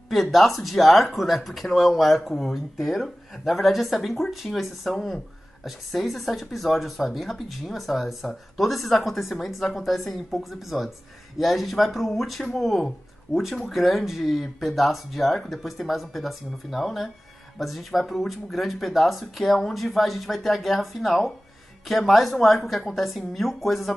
pedaço de arco, né? Porque não é um arco inteiro. Na verdade, esse é bem curtinho. Esses são, acho que seis e sete episódios só. É bem rapidinho essa, essa... Todos esses acontecimentos acontecem em poucos episódios. E aí a gente vai pro último, último grande pedaço de arco. Depois tem mais um pedacinho no final, né? Mas a gente vai pro último grande pedaço, que é onde vai, a gente vai ter a guerra final. Que é mais um arco que acontece em mil coisas ao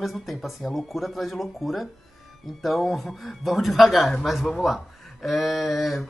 mesmo tempo, assim, é loucura atrás de loucura. Então, vamos devagar, mas vamos lá. É,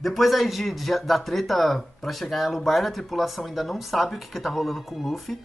Depois aí de, de- da treta pra chegar em Alubarna, a tripulação ainda não sabe o que, que tá rolando com o Luffy.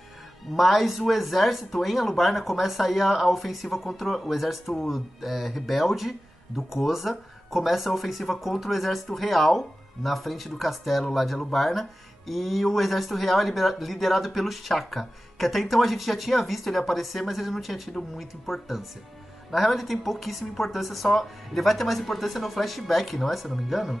Mas o exército em Alubarna começa aí a, a ofensiva contra o exército é, rebelde do Koza. Começa a ofensiva contra o exército real na frente do castelo lá de Alubarna. E o exército real é liderado pelo Chaka. Que até então a gente já tinha visto ele aparecer, mas ele não tinha tido muita importância. Na real ele tem pouquíssima importância, só. Ele vai ter mais importância no flashback, não é? Se eu não me engano?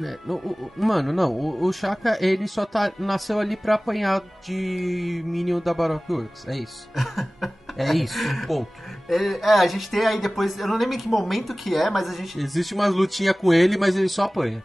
É, o- o- mano, não, o, o Shaka, ele só tá, nasceu ali pra apanhar de Minion da Baroque Works, é isso. É isso, ponto. Ele- é, a gente tem aí depois. Eu não lembro em que momento que é, mas a gente. Existe umas lutinhas com ele, mas ele só apanha.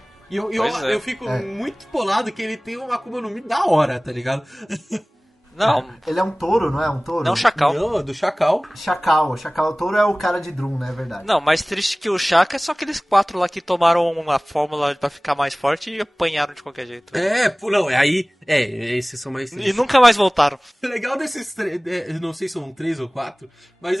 E eu, eu, é. eu fico É. muito polado que ele tem uma Akuma no Mi da hora, tá ligado? Não, Ele é um touro, não é? Um touro? não Chacal. Não, do Chacal. Chacal. Chacal. O touro é o cara de Drum, né? É verdade. Não, mais triste que o Chaka é só aqueles quatro lá que tomaram uma fórmula pra ficar mais forte e apanharam de qualquer jeito. É, pô, não, é aí. É, esses são mais E nunca mais voltaram. O legal desses três, é, não sei se são três ou quatro, mas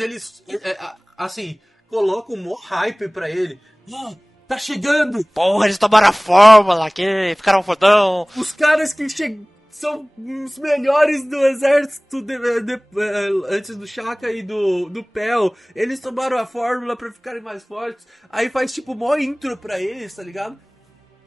eles, é, é, assim, colocam um mó hype pra ele. Ah, tá chegando! Porra, eles tomaram a fórmula, que ficaram fodão. Os caras que che- são os melhores do exército de- de- eh, antes do Shaka e do, do Pel, eles tomaram a fórmula pra ficarem mais fortes. Aí faz tipo mó intro pra eles, tá ligado?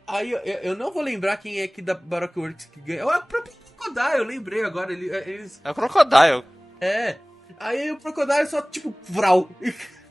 Aí eu, eu não vou lembrar quem é que da Baroque Works que ganha. É o próprio Crocodile, eu lembrei agora. Ele, eles É o Crocodile. É. Aí o Crocodile só, tipo, vral.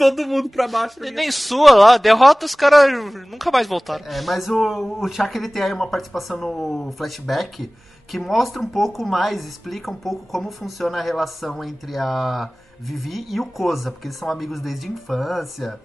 Todo mundo pra baixo. tá E nem sua lá, derrota os caras nunca mais voltaram. É, mas o, o Chaka ele tem aí uma participação no flashback que mostra um pouco mais, explica um pouco como funciona a relação entre a Vivi e o Koza, porque eles são amigos desde a infância.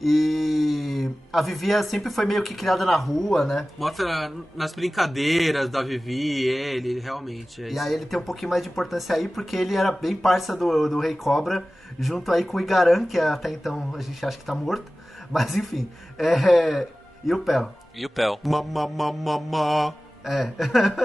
E a Vivi sempre foi meio que criada na rua, né? Mostra nas brincadeiras da Vivi, ele, realmente. É E isso. aí ele tem um pouquinho mais de importância aí, porque ele era bem parça do, do Rei Cobra, junto aí com o Igaran, que até então a gente acha que tá morto. Mas enfim. É... E o Pel. E o Pel. Ma, ma, ma, ma, ma. É.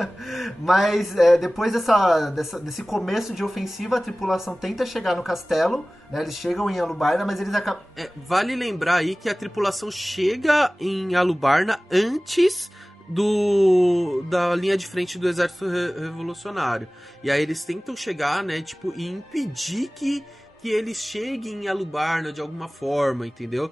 Mas é, depois dessa, dessa- desse começo de ofensiva, a tripulação tenta chegar no castelo, né? Eles chegam em Alubarna, mas eles acabam. É, vale lembrar aí que a tripulação chega em Alubarna antes do da linha de frente do exército re- revolucionário. E aí eles tentam chegar, né, tipo, e impedir que que eles cheguem em Alubarna de alguma forma, entendeu?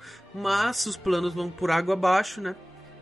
Mas os planos vão por água abaixo, né?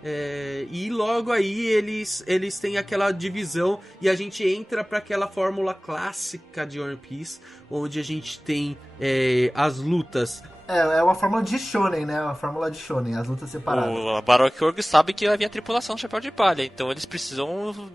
É, e logo aí eles, eles têm aquela divisão e a gente entra para aquela fórmula clássica de One Piece, onde a gente tem é, as lutas É, é uma fórmula de Shonen, né? Uma fórmula de Shonen, as lutas separadas. O Baroque Org sabe que havia tripulação do Chapéu de Palha, então eles precisam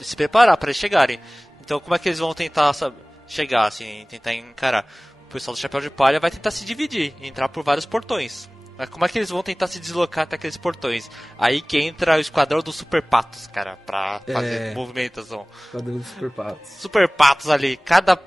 se preparar para eles chegarem. Então como é que eles vão tentar sabe, chegar, assim, tentar encarar? O pessoal do Chapéu de Palha vai tentar se dividir, entrar por vários portões. Mas como é que eles vão tentar se deslocar até aqueles portões? Aí que entra o esquadrão dos Super Patos, cara, pra fazer É. movimentação. Quadrão dos Super Patos. Super Patos ali, cada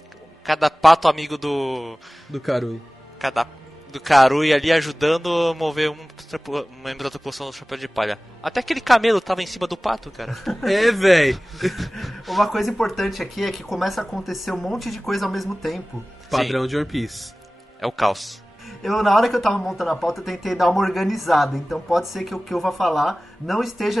cada pato amigo do Do Karui. cada do Karui ali ajudando a mover um, um membro da tripulação do Chapéu de Palha. Até aquele camelo tava em cima do pato, cara. É, velho. Uma coisa importante aqui é que começa a acontecer um monte de coisa ao mesmo tempo. Padrão de One Piece. É o caos. Eu, na hora que eu tava montando a pauta, eu tentei dar uma organizada. Então pode ser que o que eu vá falar não esteja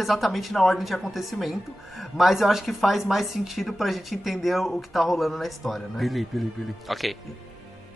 exatamente na ordem de acontecimento. Mas eu acho que faz mais sentido pra gente entender o que tá rolando na história, né? Billy, Billy, Billy. Ok.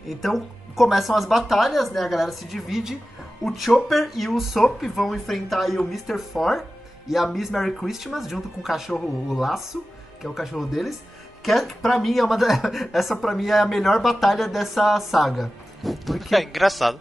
Então começam as batalhas, né? A galera se divide. O Chopper e o Soap vão enfrentar aí o Mr. Four e a Miss Merry Christmas, junto com o cachorro o Laço, que é o cachorro deles. Que é, pra mim é uma da... essa pra mim é a melhor batalha dessa saga. Porque É engraçado.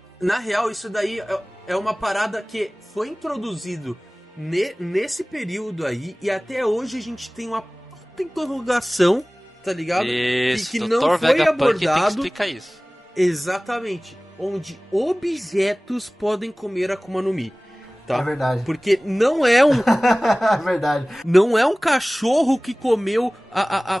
Na real, isso daí é- é uma parada que foi introduzido ne- nesse período aí e até hoje a gente tem uma puta interrogação, tá ligado? Isso, que Dr. não foi Vegapunk tem que abordado. explicar isso. Exatamente. Onde objetos podem comer Akuma no Mi. é Tá? verdade. Porque não é um é verdade. não é um cachorro que comeu a, a, a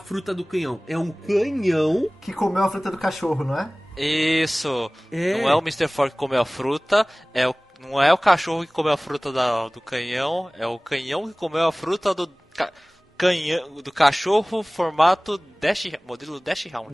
fruta do canhão. É um canhão. Que comeu a fruta do cachorro, não é? Isso. É. Não é o Mr. Fork que comeu a fruta, é o, não é o cachorro que comeu a fruta da- do canhão, é o canhão que comeu a fruta do ca- canhão, do cachorro formato dash, modelo Dash Round.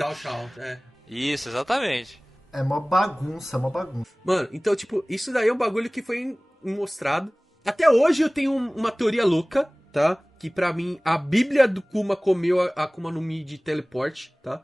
é. Isso, exatamente. É uma bagunça, uma bagunça. Mano, então, tipo, isso daí é um bagulho que foi mostrado. Até hoje eu tenho um- uma teoria louca, tá? Que pra mim, a Bíblia do Kuma comeu a Akuma no Mi de teleporte, tá?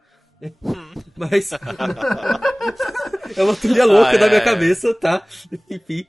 Mas. é uma teoria louca Ah, da minha é. cabeça, tá? Enfim.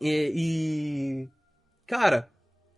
E. e- Cara,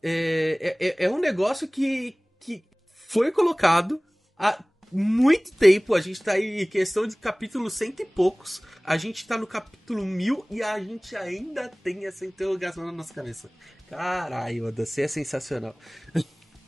é, é, é um negócio que, que foi colocado há muito tempo. A gente tá aí em questão de capítulo cento e poucos. A gente tá no capítulo mil e a gente ainda tem essa interrogação na nossa cabeça. Caralho, Oda, você é sensacional.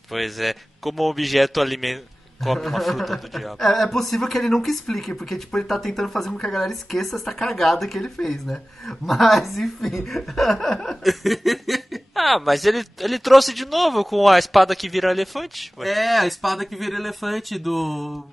Pois é, como objeto alimento come uma fruta do diabo. É, é possível que ele nunca explique, porque tipo, ele tá tentando fazer com que a galera esqueça essa cagada que ele fez, né? Mas, enfim. Ah, mas ele, ele trouxe de novo com a espada que vira elefante. Ué, É, a espada que vira elefante do.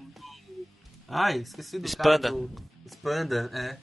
Ai, esqueci do Expanda. cara do- Expanda, é.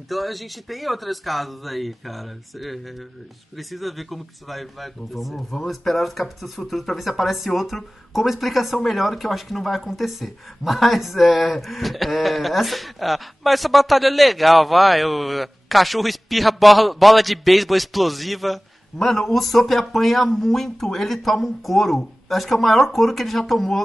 Então a gente tem outros casos aí, cara. Cê- A gente precisa ver como que isso vai, vai acontecer. Vamos, vamos esperar os capítulos futuros pra ver se aparece outro com uma explicação melhor, que eu acho que não vai acontecer. Mas, é. é, essa, Ah, mas essa batalha é legal, vai. O cachorro espirra bola, bola de beisebol explosiva. Mano, o Sop apanha muito, ele toma um couro. Acho que é o maior couro que ele já tomou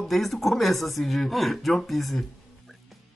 desde o começo, assim, de, Hum. de One Piece.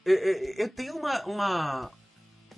Eu, eu- eu tenho uma, uma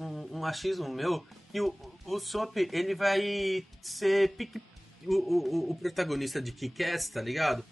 um, um achismo meu que o, o Sop ele vai ser pique, o, o, o protagonista de Kick-Ass, tá ligado?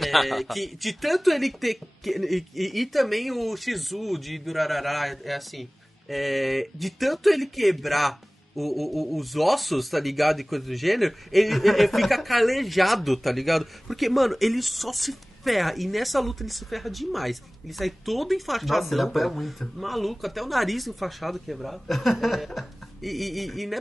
É, que de tanto ele ter que- e, e- e também o Shizu de Durarara é, é assim é, de tanto ele quebrar o- o- os ossos, tá ligado? E coisa do gênero, ele, ele fica calejado, tá ligado? Porque, mano, ele só se ferra. E nessa luta ele se ferra demais. Ele sai todo enfaixadão. Nossa, ele apanha muito. Maluco, até o nariz enfaixado, quebrado. É, e, e- e- não é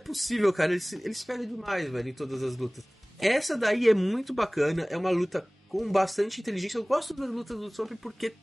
possível, cara. Ele se, ele se ferra demais, velho, em todas as lutas. Essa daí é muito bacana. É uma luta com bastante inteligência. Eu gosto das lutas do Sop porque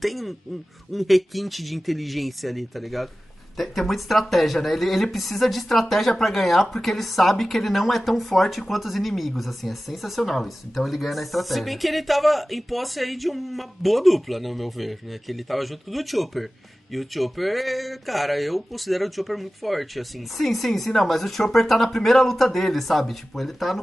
tem um, um requinte de inteligência ali, tá ligado? Tem, tem muita estratégia, né? Ele, ele precisa de estratégia pra ganhar, porque ele sabe que ele não é tão forte quanto os inimigos, assim. É sensacional isso. Então ele ganha na estratégia. Se bem que ele tava em posse aí de uma boa dupla, no meu ver, né? Que ele tava junto com o Chopper. E o Chopper, cara, eu considero o Chopper muito forte, assim. Sim, sim, sim, não, mas o Chopper tá na primeira luta dele, sabe? Tipo, ele tá no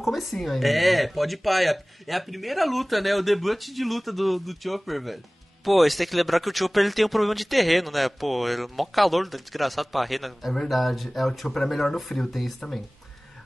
comecinho ainda. É, pode pá. É a, é a primeira luta, né? O debut de luta do, do Chopper, velho. Pô, você tem que lembrar que o Chopper ele tem um problema de terreno, né? Pô, ele, mó calor desgraçado pra rena. É verdade. É, o Chopper é melhor no frio, tem isso também.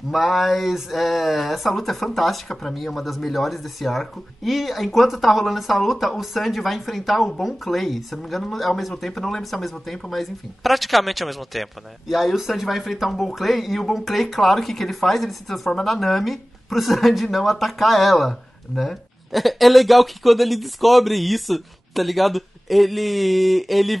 Mas é, essa luta é fantástica pra mim, é uma das melhores desse arco. E enquanto tá rolando essa luta, o Sandy vai enfrentar o Bon Clay. Se eu não me engano, é ao mesmo tempo, eu não lembro se é ao mesmo tempo, mas enfim. Praticamente ao mesmo tempo, né? E aí o Sandy vai enfrentar um Bon Clay, e o Bon Clay, claro, o que, que ele faz? Ele se transforma na Nami pro Sandy não atacar ela, né? É, é legal que quando ele descobre isso, tá ligado? Ele ele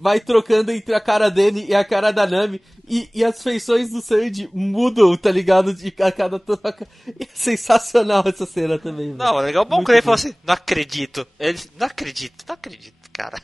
vai trocando entre a cara dele e a cara da Nami. E, e as feições do Sandy mudam, tá ligado? De a cada troca. E é sensacional essa cena também, velho. Não, é legal o Bon Muito Clay bom. falou assim, não acredito. Ele, não acredito, não acredito, cara.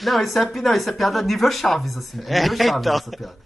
Não, isso é, não, isso é piada nível Chaves, assim. É É, nível Chaves então. essa piada.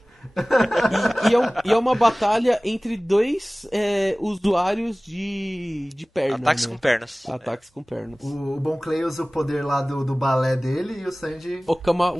E, e é, um- e é uma batalha entre dois é, usuários de, de perna. Ataques né? com pernas. Ataques com pernas. O, o Bon Clay usa o poder lá do, do balé dele e o Sanji Okama.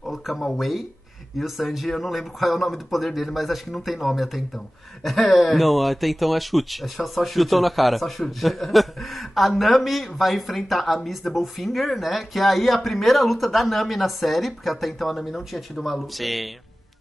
Okamaway. E o Sanji, eu não lembro qual é o nome do poder dele, mas acho que não tem nome até então. É, Não, até então é chute. é só, só chute. Chutão na cara. Só chute. a Nami vai enfrentar a Miss Doublefinger, né? Que aí é a primeira luta da Nami na série, porque até então a Nami não tinha tido uma luta. Sim,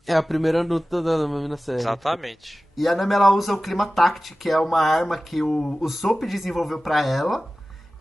É a primeira luta da Nami na série. exatamente. E a Nami ela usa o Clima Tact, que é uma arma que o, o Soap desenvolveu pra ela.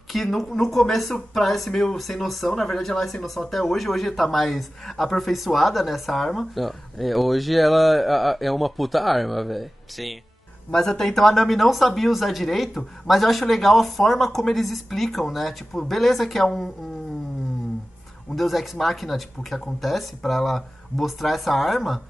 Que no, no começo parece meio sem noção, na verdade ela é sem noção até hoje. Hoje tá mais aperfeiçoada nessa arma. Não, é, hoje ela é uma puta arma, velho. Sim. Mas até então a Nami não sabia usar direito, mas eu acho legal a forma como eles explicam, né? Tipo, beleza que é um, um, um Deus Ex Machina, tipo, que acontece pra ela mostrar essa arma,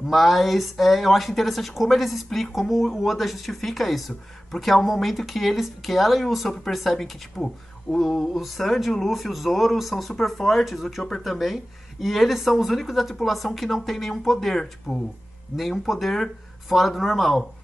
mas é, eu acho interessante como eles explicam, como o Oda justifica isso. Porque é o momento que eles, que ela e o Soap percebem que, tipo, o, o Sanji, o Luffy, o Zoro são super fortes, o Chopper também, e eles são os únicos da tripulação que não tem nenhum poder, tipo, nenhum poder fora do normal.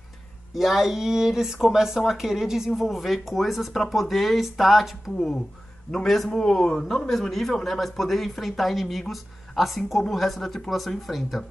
E aí eles começam a querer desenvolver coisas pra poder estar, tipo, no mesmo. Não no mesmo nível, né? Mas poder enfrentar inimigos assim como o resto da tripulação enfrenta.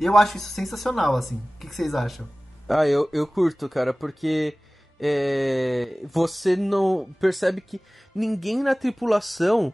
Eu acho isso sensacional, assim. O que, que vocês acham? Ah, eu, eu curto, cara, porque é, você não percebe que ninguém na tripulação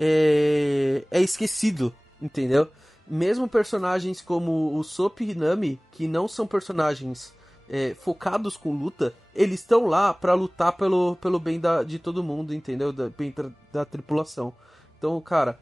é, é esquecido, entendeu? Mesmo personagens como o Sop e Nami, que não são personagens é, focados com luta, eles estão lá pra lutar pelo, pelo bem da, de todo mundo, entendeu? Da, bem da, da tripulação. Então, cara,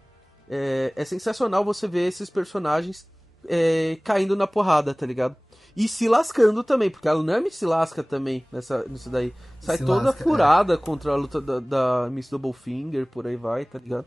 é, é sensacional você ver esses personagens é, caindo na porrada, tá ligado? E se lascando também, porque a Nami se lasca também nessa, nisso daí. Sai Se toda lasca, é. furada contra a luta da, da Miss Doublefinger, por aí vai, tá ligado?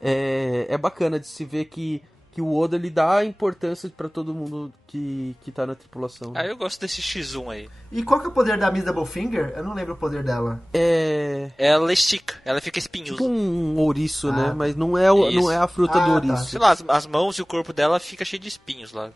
É, é bacana de se ver que, que o Oda ele dá importância pra todo mundo que, que tá na tripulação. Ah, eu gosto desse X1 aí. E qual que é o poder da Miss Doublefinger? Eu não lembro o poder dela. É. Ela estica, ela fica espinhosa. Tipo um ouriço, Ah, né? tá. Mas não é, o- não é a fruta Ah, do tá. ouriço. Sei lá, as, as mãos e o corpo dela fica cheio de espinhos lá.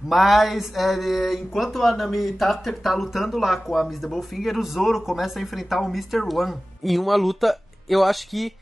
Mas é, enquanto a Nami tá, tá lutando lá com a Miss Doublefinger, o Zoro começa a enfrentar o Mr. One. em uma luta, eu acho que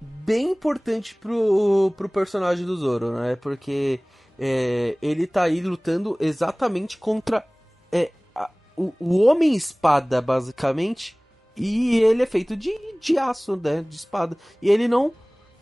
bem importante pro, pro personagem do Zoro, né? Porque é, ele tá aí lutando exatamente contra é, a- o, o Homem-Espada, basicamente. E ele é feito de, de aço, né? De espada. E ele não,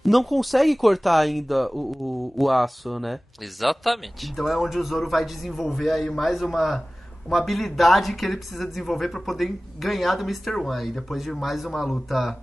não consegue cortar ainda o, o, o aço, né? Exatamente. Então é onde o Zoro vai desenvolver aí mais uma, uma habilidade que ele precisa desenvolver pra poder ganhar do Mr. One. E depois de mais uma luta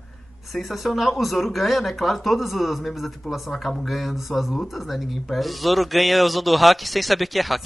sensacional, o Zoro ganha, né? Claro, todos os membros da tripulação acabam ganhando suas lutas, né? Ninguém O perde. Zoro ganha usando o hack sem saber que é hack.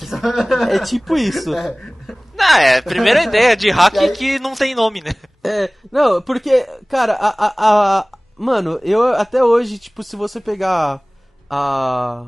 É tipo isso. Não, é a primeira ideia de hack aí- que não tem nome, né? É, não, porque, cara, a, a, a- Mano, eu até hoje, tipo, se você pegar a.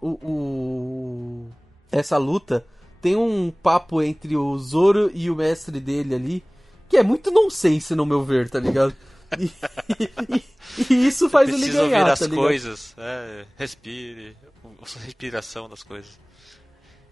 O. o- essa luta, tem um papo entre o Zoro e o mestre dele ali, que é muito nonsense, no meu ver, tá ligado? E, e- e isso faz ele ganhar, ouvir as tá coisas. É, respire. A respiração das coisas.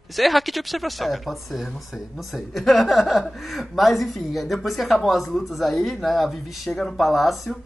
Isso é hack de observação, É, cara. pode ser, não sei, não sei. Mas enfim, depois que acabam as lutas aí, né, a Vivi chega no palácio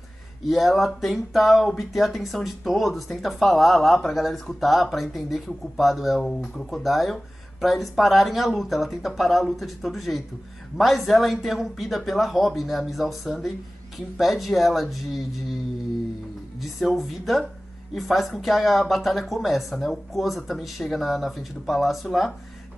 e ela tenta obter a atenção de todos, tenta falar lá pra galera escutar, pra entender que o culpado é o Crocodile, pra eles pararem a luta. Ela tenta parar a luta de todo jeito. Mas ela é interrompida pela Robin, né, a Miss All Sunday, impede ela de, de, de ser ouvida e faz com que a, a batalha começa, né? O Koza também chega na, na frente do palácio lá.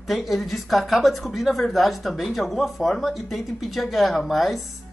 Tem- ele diz que acaba descobrindo a verdade também, de alguma forma, e tenta impedir a guerra, mas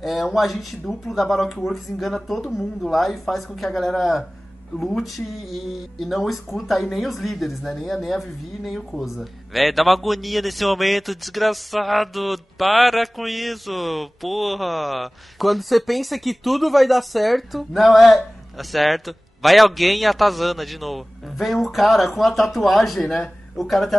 é, um agente duplo da Baroque Works engana todo mundo lá e faz com que a galera lute e, e não escuta aí nem os líderes, né? Nem a, nem a Vivi nem o Koza. Véi, dá uma agonia nesse momento, desgraçado. Para com isso, porra. Quando você pensa que tudo vai dar certo, Não, é. Tá certo. Vai alguém e a Tazana de novo. Vem um cara com a tatuagem, né? O cara tem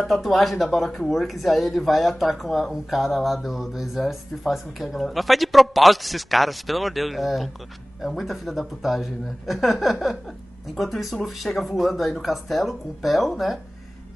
a tatuagem da Baroque Works e aí ele vai e ataca uma- um cara lá do, do exército e faz com que a galera. Mas faz de propósito esses caras, pelo amor de Deus. É. um pouco. É muita filha da putagem, né? Enquanto isso, o Luffy chega voando aí no castelo com o Pel, né?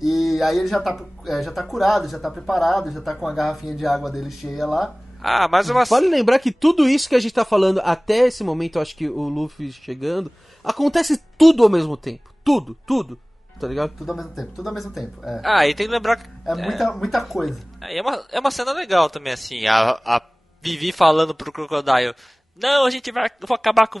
E aí ele já tá, é, já tá curado, já tá preparado, já tá com a garrafinha de água dele cheia lá. Ah, mais uma. Vale lembrar que tudo isso que a gente tá falando até esse momento, eu acho que o Luffy chegando, acontece tudo ao mesmo tempo. Tudo, tudo. Tá ligado? Tudo ao mesmo tempo, tudo ao mesmo tempo. É, Ah, e tem que lembrar que. é muita, muita coisa. É, é uma, é uma cena legal também, assim. A, a Vivi falando pro Crocodile: Não, a gente vai. Eu vou acabar com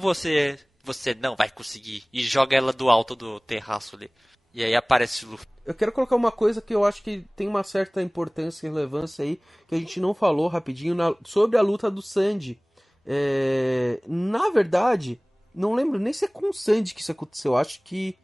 você. Você não vai conseguir. E joga ela do alto do terraço ali. E aí aparece o Luffy. Eu quero colocar uma coisa que eu acho que tem uma certa importância e relevância aí, que a gente não falou rapidinho, na- sobre a luta do Sandy. É, na verdade, não lembro nem se é com o Sandy que isso aconteceu. Acho que.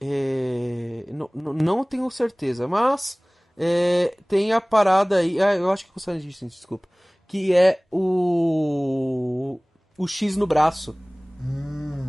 é, não, não- tenho certeza, mas é, tem a parada aí. Ah, eu acho que é com o Sandy, desculpa. Que é o. O X no braço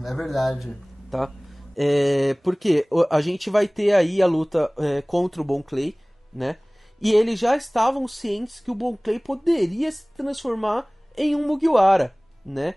é verdade. tá? É, porque a gente vai ter aí a luta é, contra o Bon Clay, né? E eles já estavam cientes que o Bon Clay poderia se transformar em um Mugiwara, né?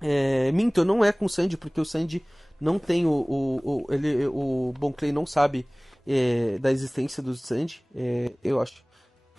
É, minto, não é com o Sandy, porque o Sandy não tem o. o, o ele, o Bon Clay não sabe é, da existência do Sandy. É, eu acho.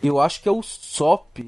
Eu acho que é o Sop.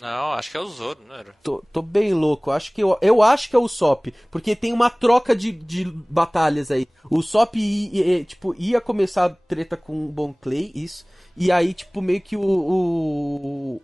Não, acho que é o Zoro, não era? Tô, tô bem louco. Acho que eu, eu acho que é o Sop. Porque tem uma troca de, de batalhas aí. O Sop ia, tipo, ia começar a treta com o Bon Clay, isso. E aí, tipo, meio que o. O,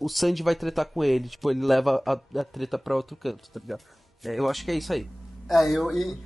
o Sandy vai tretar com ele. Tipo, ele leva a, a treta pra outro canto, tá ligado? É, eu acho que é isso aí. É, eu, e,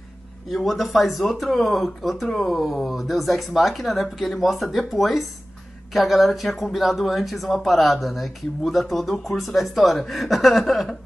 e o Oda faz outro, outro Deus Ex Machina, né? Porque ele mostra depois que a galera tinha combinado antes uma parada, né? Que muda todo o curso da história.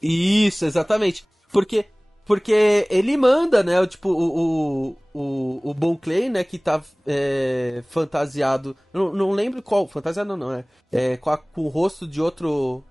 Isso, exatamente. Porque porque ele manda, né, tipo, o, o, o, o Bon Clay, né, que tá é, fantasiado, não, não lembro qual, fantasiado não, não, né, é, com, a- com o rosto de outro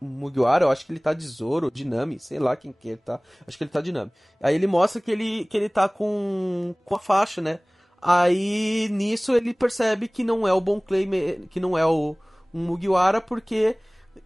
Mugiwara, eu acho que ele tá de Zoro, de Nami, sei lá quem que ele tá, acho que ele tá de Nami. Aí ele mostra que ele, que ele tá com, com a faixa, né, aí nisso ele percebe que não é o Bon Clay, que não é o um Mugiwara, porque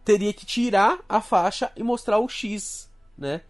teria que tirar a faixa e mostrar o X, né?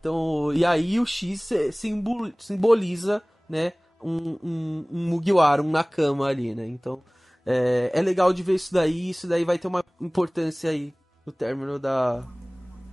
Então, e aí o X simboliza, né, um, um, um Mugiwara, um Nakama ali, né? Então, é, é legal de ver isso daí, isso daí vai ter uma importância aí no término da,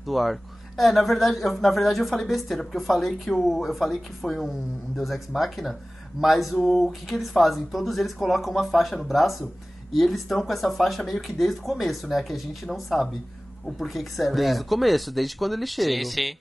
do arco. É, na verdade, eu, na verdade eu falei besteira, porque eu falei que o eu falei que foi um, um Deus Ex Machina, mas o, o que que eles fazem? Todos eles colocam uma faixa no braço e eles estão com essa faixa meio que desde o começo, né? Que a gente não sabe o porquê que serve. Desde É. o começo, desde quando ele chega. Sim, sim.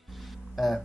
É.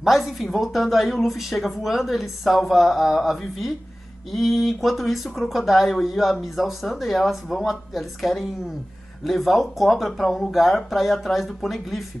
Mas enfim, voltando aí, o Luffy chega voando, ele salva a, a Vivi. E enquanto isso, o Crocodile e a Misa Sunday, elas vão. a- Eles querem levar o Cobra pra um lugar pra ir atrás do Poneglyph.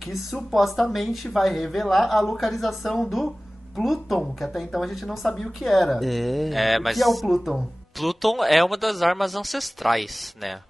Que supostamente vai revelar a localização do Pluton, que até então a gente não sabia o que era. É. É, o mas que é o Pluton? Pluton é uma das armas ancestrais, né?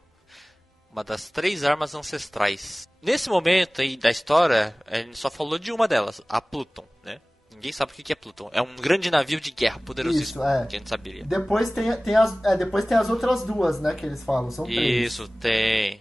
Uma das três armas ancestrais. Nesse momento aí da história, a gente só falou de uma delas, a Pluton, né? Ninguém sabe o que que é Pluton. É um grande navio de guerra poderosíssimo, Isso, é. que a gente saberia. Depois tem, tem as, é, depois tem as outras duas, né, que eles falam. São três. Isso, tem.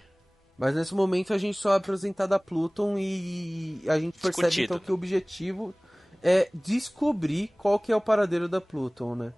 Mas nesse momento a gente só é apresentado a Pluton e a gente percebe Discutido, então né? que o objetivo é descobrir qual que é o paradeiro da Pluton, né?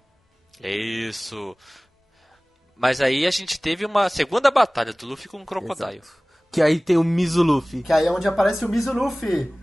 Isso. Mas aí a gente teve uma segunda batalha do Luffy com o Crocodile. Que aí tem o Mizu Luffy. Que aí é onde aparece o Mizu Luffy.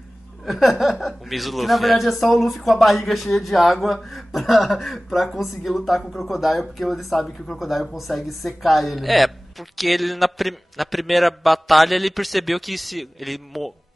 O Mizu Que Luffy. na é. verdade é só o Luffy com a barriga cheia de água pra, pra conseguir lutar com o Crocodile, porque ele sabe que o Crocodile consegue secar ele. É, porque ele na, prim- na primeira batalha ele percebeu que se ele,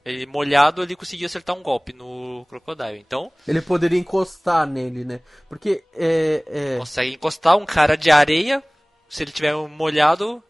ele molhado ele conseguia acertar um golpe no Crocodile. Então Ele poderia encostar nele, né? Porque é, é, consegue encostar um cara de areia. Se ele tiver molhado,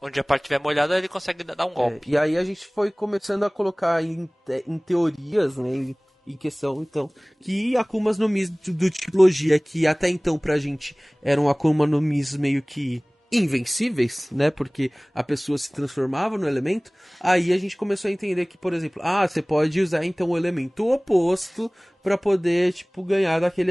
onde a parte tiver molhada, ele consegue dar um É, golpe. e aí a gente foi começando a colocar em, te- em teorias, né, em, em questão, então, que Akumas no Mis do, do tipologia, que até então pra gente eram Akuma no Mis meio que invencíveis, né, porque a pessoa se transformava no elemento, aí a gente começou a entender que, por exemplo, ah, você pode usar então o elemento oposto pra poder, tipo, ganhar daquele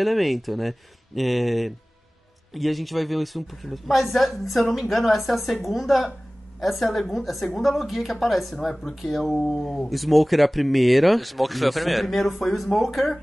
elemento, né, é, e a gente vai ver isso um pouquinho mais Mas é- se eu não me engano, essa é a segunda essa é a, legu- a segunda logia que aparece, não é? Porque o. Smoker é a primeira. O Smoke foi o O primeiro. foi o Smoker.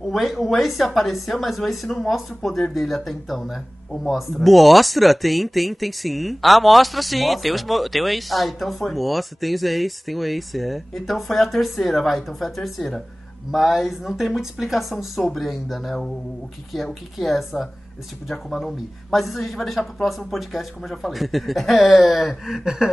O, A- o Ace apareceu, mas o Ace não mostra o poder dele até então, né? Ou mostra? Mostra, tem, tem, tem sim. Ah, mostra sim, Mostra. tem o Smoke, tem o Ace. Ah, então foi. Mostra, tem os Ace, tem o Ace, é. Então foi a terceira, vai. Então foi a terceira. Mas não tem muita explicação sobre ainda, né? O, o que, que é, o que, que é essa, esse tipo de Akuma no Mi. Mas isso a gente vai deixar pro próximo podcast, como eu já falei. é...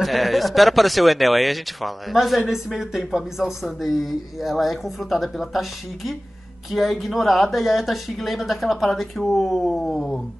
É, espera aparecer o Enel, aí a gente fala. é. Mas aí nesse meio tempo a Miss Sunday ela é confrontada pela Tashig, que é ignorada, e aí a Tashig lembra daquela parada que o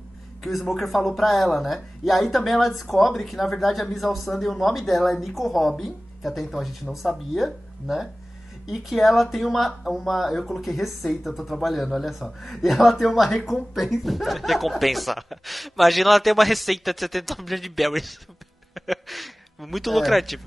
que o Smoker falou pra ela, né? E aí também ela descobre que na verdade a Miss Sunday o nome dela é Nico Robin, que até então a gente não sabia, né? E que ela tem uma, uma. Eu coloquei receita, eu tô trabalhando, olha só. E ela tem uma recompensa. Recompensa. Imagina ela ter uma receita de 70 milhões de berries. Muito lucrativo.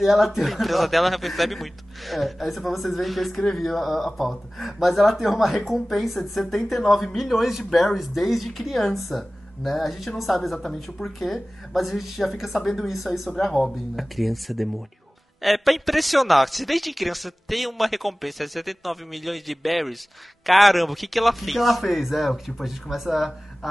E ela tem A empresa dela recebe muito. É, aí só pra vocês verem que eu escrevi a, a pauta. Mas ela tem uma recompensa de 79 milhões de berries desde criança. Né? A gente não sabe exatamente o porquê, mas a gente já fica sabendo isso aí sobre a Robin, né? Criança demônio. É, pra impressionar, se desde criança tem uma recompensa de 79 milhões de berries, caramba, o que que ela O que, fez? que ela fez? É, o que, tipo, a gente começa a,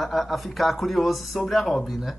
a, a ficar curioso sobre a Robin, né?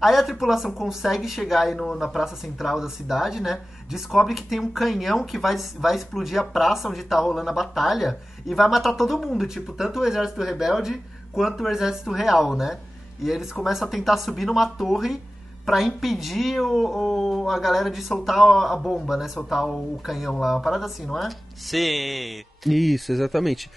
Aí a tripulação consegue chegar aí no- na praça central da cidade, né? Descobre que tem um canhão que vai, vai explodir a praça onde tá rolando a batalha e vai matar todo mundo, tipo, tanto o exército rebelde quanto o exército real, né? E eles começam a tentar subir numa torre pra impedir o, o- a galera de soltar a bomba, né? Soltar o, o canhão lá. Uma parada assim, não é? Sim. Isso, exatamente.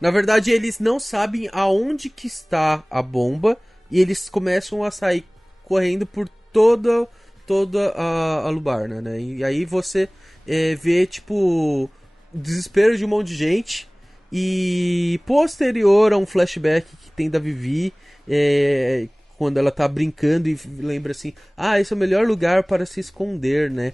Na verdade, eles não sabem aonde que está a bomba e eles começam a sair correndo por toda toda a, a Lubarna, né? E aí você é, vê, tipo, desespero de um monte de gente e posterior a um flashback que tem da Vivi, é, quando ela tá brincando e lembra assim, ah, esse é o melhor lugar para se esconder, né?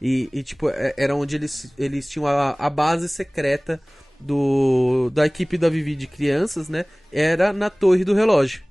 E, e, tipo, é- era onde eles, eles tinham a, a base secreta do da equipe da Vivi de crianças, né? Era na torre do relógio.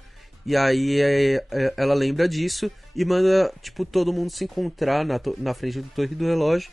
E aí é, é, ela lembra disso e manda, tipo, todo mundo se encontrar na, na frente do torre do relógio.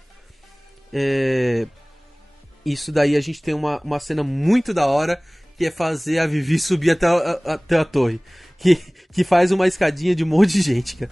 É, Isso daí a gente tem uma, uma cena muito da hora, que é fazer a Vivi subir até a- até a torre. Que, que faz uma escadinha de um monte de gente, cara.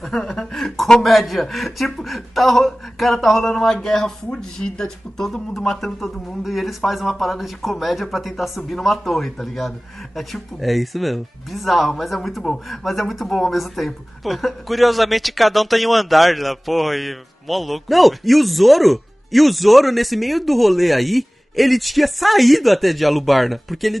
Comédia. Tipo, tá, ro- cara, tá rolando uma guerra fudida, tipo, todo mundo matando todo mundo e eles fazem uma parada de comédia pra tentar subir numa torre, tá ligado? É tipo É isso mesmo. bizarro, mas é muito bom. Mas é muito bom ao mesmo tempo. Pô, curiosamente, cada um tem um andar lá, porra, e mó louco. Não, e o Zoro, e o Zoro nesse meio do rolê aí, ele tinha saído até de Alubarna, porque ele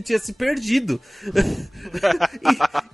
tinha se perdido.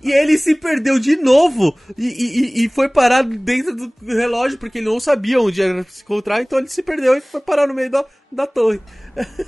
e, e ele se perdeu de novo e, e- e foi parar dentro do relógio, porque ele não sabia onde era se encontrar, então ele se perdeu e foi parar no meio da, da torre.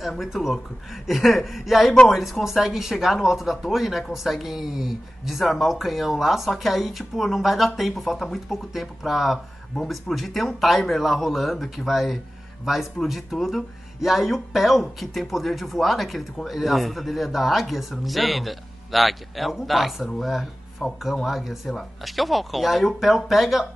É muito louco. E, aí, bom, eles conseguem chegar no alto da torre, né? Conseguem desarmar o canhão lá, só que aí, tipo, não vai dar tempo, falta muito pouco tempo pra bomba explodir. Tem um timer lá rolando que vai, vai explodir tudo. E aí o Pel, que tem poder de voar, né? Que ele, tem- ele- a É. fruta dele é da águia, se eu não me engano. Sim, da, da águia. É algum da águia. pássaro, é falcão, águia, sei lá. Acho que é o Falcão. E né? aí o Pel pega.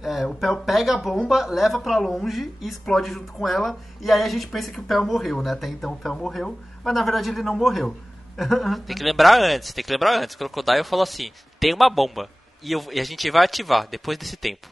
É, o Pel pega a bomba, leva pra longe e explode junto com ela. E aí a gente pensa que o Pel morreu, né? Até então o Pel morreu, mas na verdade ele não morreu. Tem que lembrar antes, tem que lembrar antes. O Crocodile falou assim: tem uma bomba e, eu- e a gente vai ativar depois desse tempo.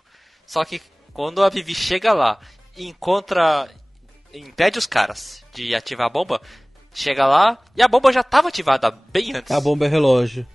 Só que quando a Vivi chega lá e encontra. Impede os caras de ativar a bomba, chega lá e a bomba já estava ativada bem antes. A bomba é relógio.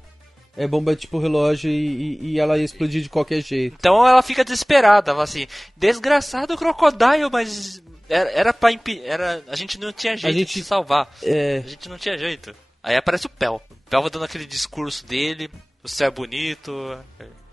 É bomba tipo relógio e, e- e ela ia explodir de qualquer jeito. Então ela fica desesperada, fala assim: desgraçado Crocodile, mas era, era pra impedir. Era, a gente não tinha jeito gente- de se salvar. É, A gente não tinha jeito. Aí aparece o Pel. O Pel vai dando aquele discurso dele, o céu é bonito,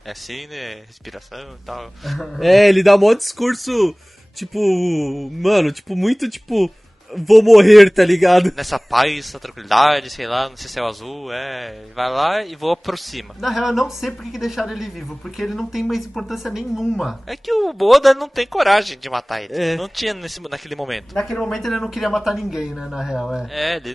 é assim, né? Respiração e tal. É, ele dá mó discurso, tipo, mano, tipo, muito, tipo, vou morrer, tá ligado? Nessa paz, essa tranquilidade, sei lá, não sei se é o azul, é. Vai lá e voa por cima. Na real, eu não sei por que que deixaram ele vivo, porque ele não tem mais importância nenhuma. É que o Boda não tem coragem de matar ele. É. Não tinha nesse, naquele momento. Naquele momento ele não queria matar ninguém, né, na real, é. É, ele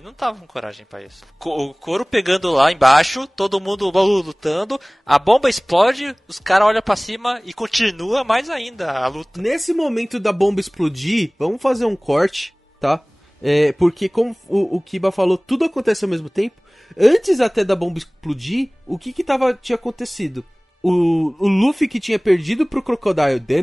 não tava com coragem pra isso. Co- O couro pegando lá embaixo, todo mundo lutando, a bomba explode, os caras olham pra cima e continua mais ainda a luta. Nesse momento da bomba explodir, vamos fazer um corte, tá? É, porque como o, o Kiba falou, tudo acontece ao mesmo tempo. Antes até da bomba explodir, o que que tava, tinha acontecido? O, o Luffy que tinha perdido pro Crocodile de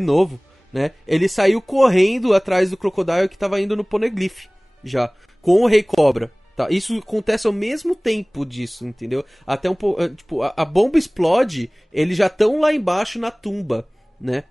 novo, né? Ele saiu correndo atrás do Crocodile que tava indo no Poneglyph, já. Com o Rei Cobra. Tá, isso acontece ao mesmo tempo disso, entendeu? Até um pouco. Tipo, a, a bomba explode, eles já estão lá embaixo na tumba, né?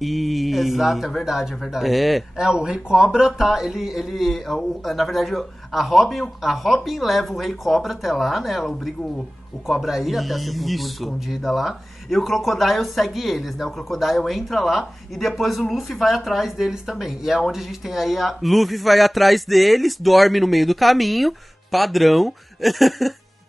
E. Exato, é verdade, é verdade. É. É, o Rei Cobra tá. Ele. ele o- na verdade, a Robin, a Robin leva o Rei Cobra até lá, né? Ela obriga o, o Cobra a ir até a sepultura escondida lá. E o Crocodile segue eles, né? O Crocodile entra lá e depois o Luffy vai atrás deles também. E é onde a gente tem aí a. Luffy vai atrás deles, dorme no meio do caminho, padrão.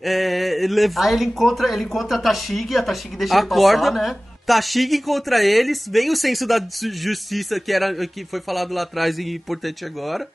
é, leva- Aí ele encontra, ele encontra a Tashigi, a Tashigi deixa Acorda. ele passar, né? Tashigi contra eles, vem o senso da ju- justiça que era que foi falado lá atrás e importante agora,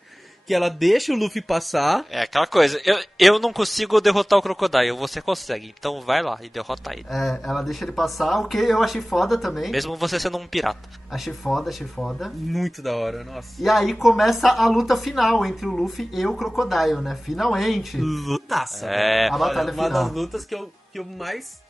que ela deixa o Luffy passar. É aquela coisa, eu, eu não consigo derrotar o Crocodile, você consegue, então vai lá e derrota ele. É, ela deixa ele passar, o que eu achei foda também. Mesmo você sendo um pirata. Achei foda, achei foda. Muito da hora, nossa. E aí começa a luta final entre o Luffy e o Crocodile, né? Finalmente. Lutaça. É. A batalha Uma final. das lutas que eu, que eu mais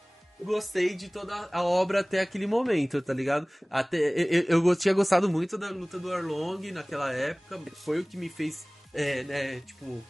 gostei de toda a obra até aquele momento, tá ligado? Até, eu, eu, tinha gostado muito da luta do Arlong naquela época, foi o que me fez, é, né, tipo,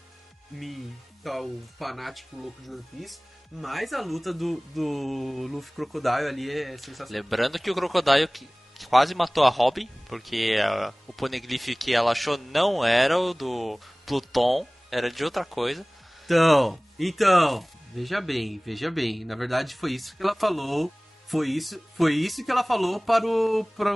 me ficar o fanático louco de One Piece. Mas a luta do, do Luffy Crocodile ali é sensacional. Lembrando que o Crocodile que quase matou a Robin, porque ah, o Poneglyph que ela achou não era o do Pluton, era de outra coisa. Então, então, veja bem, veja bem. Na verdade, foi isso que ela falou. Foi isso, foi isso que ela falou para o, para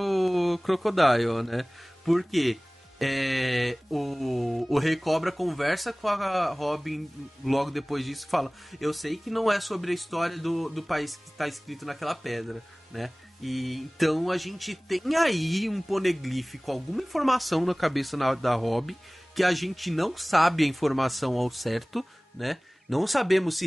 o Crocodile, né? Porque é, o, o Rei Cobra conversa com a Robin logo depois disso fala: Eu sei que não é sobre a história do, do país que está escrito naquela pedra, né? E então a gente tem aí um poneglyph com alguma informação na cabeça na- da Robin que a gente não sabe a informação ao certo, né? Não sabemos se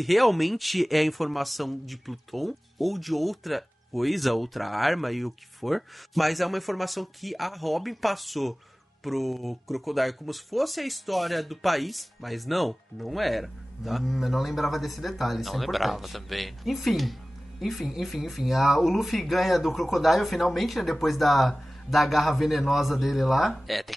realmente é informação de Pluton ou de outra coisa, outra arma e o que for, mas é uma informação que a Robin passou pro Crocodile como se fosse a história do país, mas não, não era, tá? Hum, eu não lembrava desse detalhe, isso Não é lembrava importante. também. Enfim, enfim, enfim, enfim. A- o Luffy ganha do Crocodile finalmente, né? Depois da, da garra venenosa dele lá. É, tem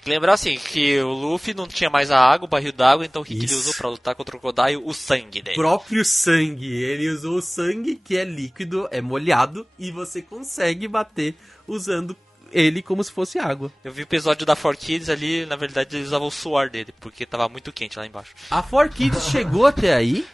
que lembrar assim, que o Luffy não tinha mais a água, o barril d'água, então o que, que ele usou pra lutar contra o Crocodile? O sangue dele. próprio sangue. Ele usou o sangue que é líquido, é molhado e você consegue bater usando ele como se fosse água. Eu vi o episódio da 4Kids ali, na verdade eles usavam o suor dele, porque tava muito quente lá embaixo. A 4Kids chegou até aí?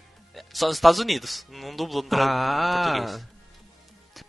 Só nos Estados Unidos, não dublou no Ah. português.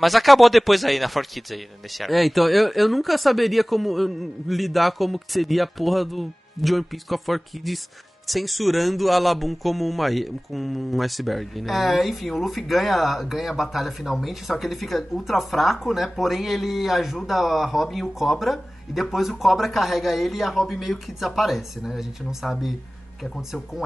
Mas acabou depois aí na 4Kids aí, nesse arco. É, então eu, eu nunca saberia como hum, lidar como que seria a porra do de One Piece com a 4Kids censurando a Labum como, uma, como um iceberg, né? É, enfim, o Luffy ganha, ganha a batalha finalmente, só que ele fica ultra fraco, né? Porém, ele ajuda a Robin e o Cobra. E depois o Cobra carrega ele e a Robin meio que desaparece, né? A gente não sabe o que aconteceu com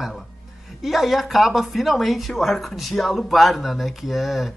ela. E aí acaba finalmente o arco de Alubarna, né? Que é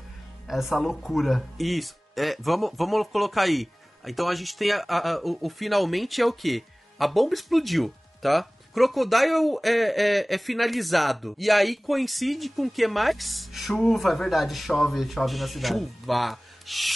essa loucura. Isso. É, vamos, vamos colocar aí. Então a gente tem a, a- a- o, o finalmente é o quê? A bomba explodiu, tá? Crocodile é, é, é finalizado. E aí coincide com o que mais? Chuva, é verdade, chove, chove na cidade. Chuva.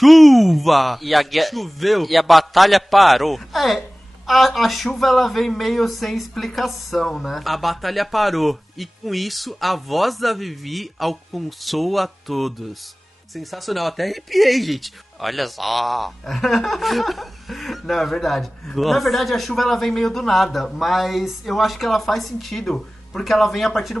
Chuva! E a, Choveu. e a batalha parou. É, a, a chuva ela vem meio sem explicação, né? A batalha parou. E com isso, a voz da Vivi alcançou a todos. Sensacional. Até arrepiei, gente. Olha só. Não, é verdade. Nossa. Na verdade, a chuva ela vem meio do nada, mas eu acho que ela faz sentido, porque ela vem a partir do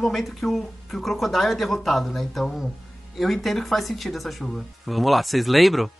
momento que o, que o Crocodile é derrotado, né? Então, eu entendo que faz sentido essa chuva. Vamos lá, vocês lembram?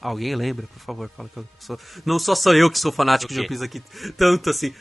Alguém lembra, por favor, fala que eu sou. Não só sou eu que sou fanático de? One Piece aqui, tanto assim.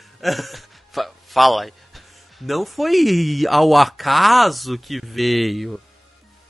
Fa- Fala aí. Não foi ao acaso que veio.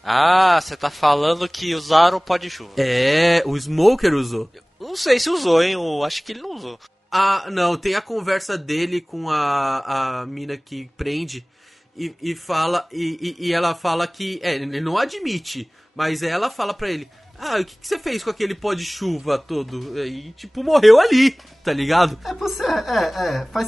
Ah, você tá falando que usaram o pó de chuva. É, o Smoker usou. Não sei se usou, hein? Eu acho que ele não usou. Ah, não, tem a conversa dele com a, a mina que prende e, e fala. E, e, e ela fala que. É, ele não admite, mas ela fala pra ele. Ah, o que, que você fez com aquele pó de chuva todo? E, tipo, morreu ali, tá ligado? É, você, é, é, faz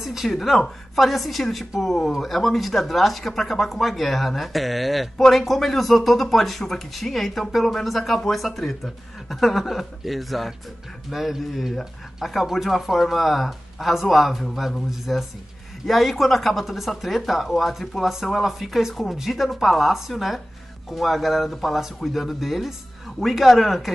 sentido. Não, faria sentido, tipo, é uma medida drástica pra acabar com uma guerra, né? É, Porém, como ele usou todo o pó de chuva que tinha, então pelo menos acabou essa treta. exato. né? Ele acabou de uma forma razoável, vai, vamos dizer assim. E aí, quando acaba toda essa treta, a tripulação ela fica escondida no palácio, né? Com a galera do palácio cuidando deles. O Igaran, que a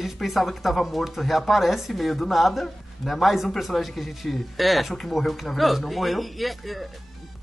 gente pensava que estava morto, reaparece meio do nada. Né? Mais um personagem que a gente É. achou que morreu, que na verdade não, e- morreu. e- e é- é-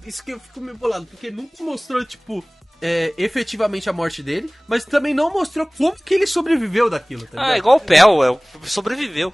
isso que eu fico meio bolado, porque nunca mostrou, tipo, é, efetivamente a morte dele, mas também não mostrou como que ele sobreviveu daquilo, tá Ah, igual o Pel, é, sobreviveu.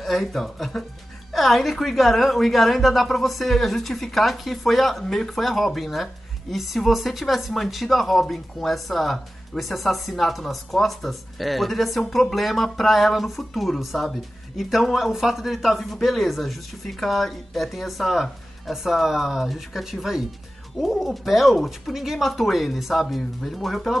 É, então. É, ainda que o Igaran, o Igaran ainda dá pra você justificar que foi a, meio que foi a Robin, né? E se você tivesse mantido a Robin com essa esse assassinato nas costas, É. poderia ser um problema pra ela no futuro, sabe? Então, é, o fato dele estar vivo, beleza, justifica, é, tem essa essa justificativa aí. O, o Pel, tipo, ninguém matou ele, sabe? Ele morreu pela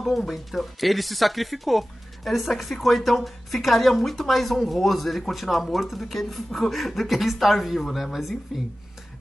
bomba, então Ele se sacrificou. ele sacrificou, então ficaria muito mais honroso ele continuar morto do que ele, do que ele estar vivo, né? Mas enfim.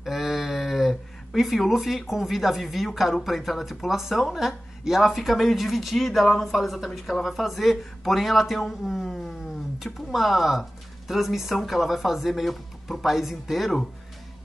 É, Enfim, o Luffy convida a Vivi e o Karu pra entrar na tripulação, né? E ela fica meio dividida, ela não fala exatamente o que ela vai fazer, porém ela tem um. um- tipo uma transmissão que ela vai fazer meio pro, pro país inteiro.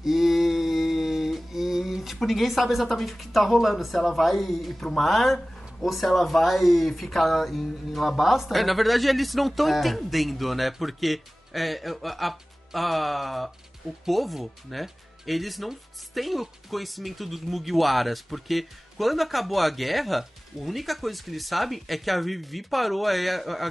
E, e, tipo, ninguém sabe exatamente o que tá rolando, se ela vai ir pro mar ou se ela vai ficar em, em Labasta. É, na verdade, eles não estão É. entendendo, né? Porque é, a, a- o povo, né? Eles não têm o conhecimento dos Mugiwaras, porque quando acabou a guerra, a única coisa que eles sabem é que a Vivi parou a, a- a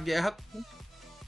guerra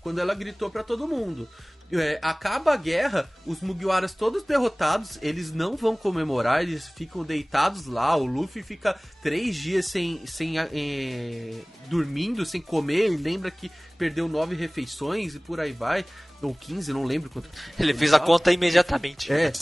quando ela gritou pra todo mundo. É, acaba a guerra, os Mugiwaras todos derrotados, eles não vão comemorar, eles ficam deitados lá. O Luffy fica três dias sem, sem é, dormindo, sem comer. Ele lembra que perdeu nove refeições e por aí vai. Ou 15, não lembro quanto. Ele fez a conta imediatamente. É,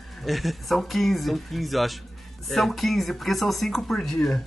São 15. são 15, eu acho. São 15, porque são 5 por dia.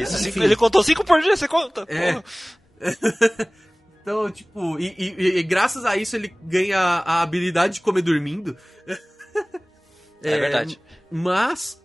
Isso, cinco- ele contou 5 por dia, você conta? É. Então, tipo, e, e- e graças a isso ele ganha a habilidade de comer dormindo. É verdade. Mas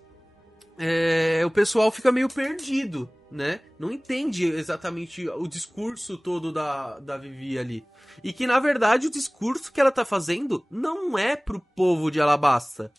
é, o pessoal fica meio perdido, né? Não entende exatamente o discurso todo da, da Vivi ali. E que, na verdade, o discurso que ela tá fazendo não é pro povo de Alabasta.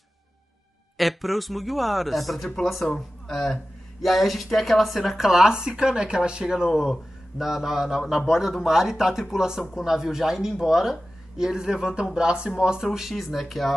É pros Mugiwaras. É, pra tripulação. É. E aí a gente tem aquela cena clássica, né? Que ela chega no, na, na, na, na borda do mar e tá a tripulação com o navio já indo embora. E eles levantam o braço e mostram o X, né? Que é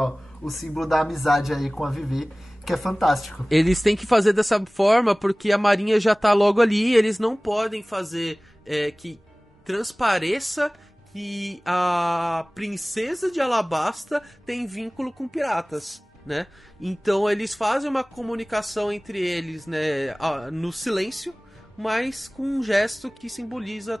o, símbolo da amizade aí com a Vivi. Que é fantástico. Eles têm que fazer dessa forma porque a marinha já tá logo ali. Eles não podem fazer é, que transpareça que a princesa de Alabasta tem vínculo com piratas, né? Então eles fazem uma comunicação entre eles, né, no silêncio, mas com um gesto que simboliza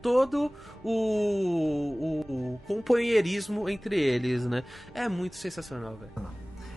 todo o, o, companheirismo entre eles, né? É muito sensacional, velho.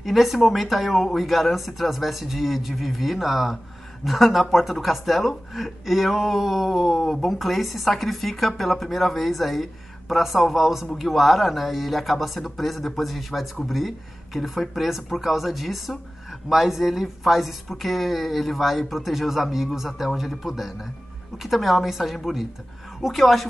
E nesse momento aí o, o Igaran se transveste de, de Vivi na, na, na porta do castelo. E o Bon Clay se sacrifica pela primeira vez aí pra salvar os Mugiwara, né? E ele acaba sendo preso, depois a gente vai descobrir que ele foi preso por causa disso. Mas ele faz isso porque ele vai proteger os amigos até onde ele puder, né? O que também é uma mensagem bonita. O que eu acho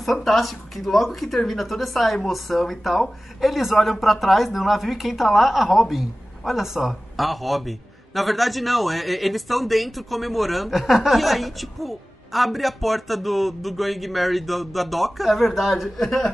fantástico, que logo que termina toda essa emoção e tal, eles olham pra trás no navio e quem tá lá? A Robin. Olha só. A Robin. Na verdade, não. é- é- eles estão dentro comemorando. e aí, tipo, abre a porta do, do Going Mary do- da doca É verdade.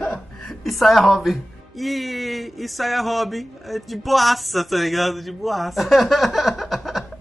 e sai a Robin. E, e sai a Robin é, de boaça, tá ligado? De boaça.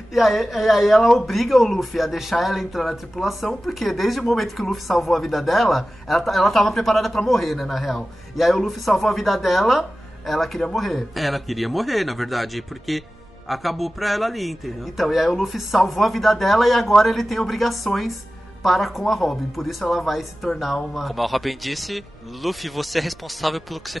E aí, e aí ela obriga o Luffy a deixar ela entrar na tripulação, porque desde o momento que o Luffy salvou a vida dela, ela, ela tava preparada pra morrer, né, na real. E aí o Luffy salvou a vida dela, ela queria morrer. Ela queria morrer, na verdade, porque Acabou pra ela ali, entendeu? Então, e aí o Luffy salvou a vida dela e agora ele tem obrigações para com a Robin. Por isso ela vai se tornar uma. Como a Robin disse, Luffy, você é responsável pelo que você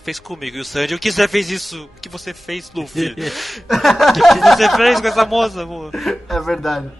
fez comigo. E o Sanji, o que você fez isso? O que você fez, Luffy? o que você fez com essa moça, pô? É verdade.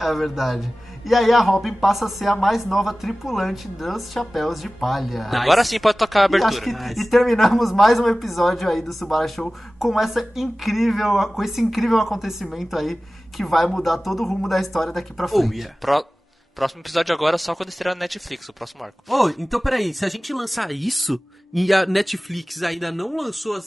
É verdade. E aí a Robin passa a ser a mais nova tripulante dos Chapéus de Palha. Nice. Agora sim pode tocar a E, acho abertura. que- Nice. e terminamos mais um episódio aí do Subara Show com essa incrível, com esse incrível acontecimento aí que vai mudar todo o rumo da história daqui pra Oh, frente. yeah. Pró- Próximo episódio agora só quando estrear na Netflix, o próximo arco. Oh, então peraí, se a gente lançar isso e a Netflix ainda não lançou as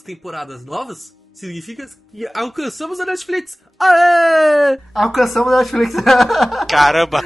temporadas novas, significa que alcançamos a Netflix. Aê! Alcançamos a Netflix. Caramba!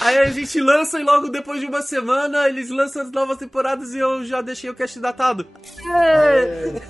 Aí a gente lança e logo depois de uma semana eles lançam as novas temporadas e eu já deixei o cast datado. Aê!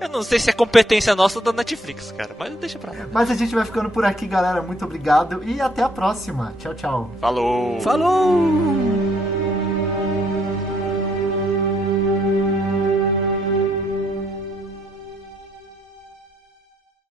Eu não sei se é competência nossa ou da Netflix, cara, mas deixa pra lá. Mas a gente vai ficando por aqui, galera. Muito obrigado e até a próxima. Tchau, tchau. Falou! Falou!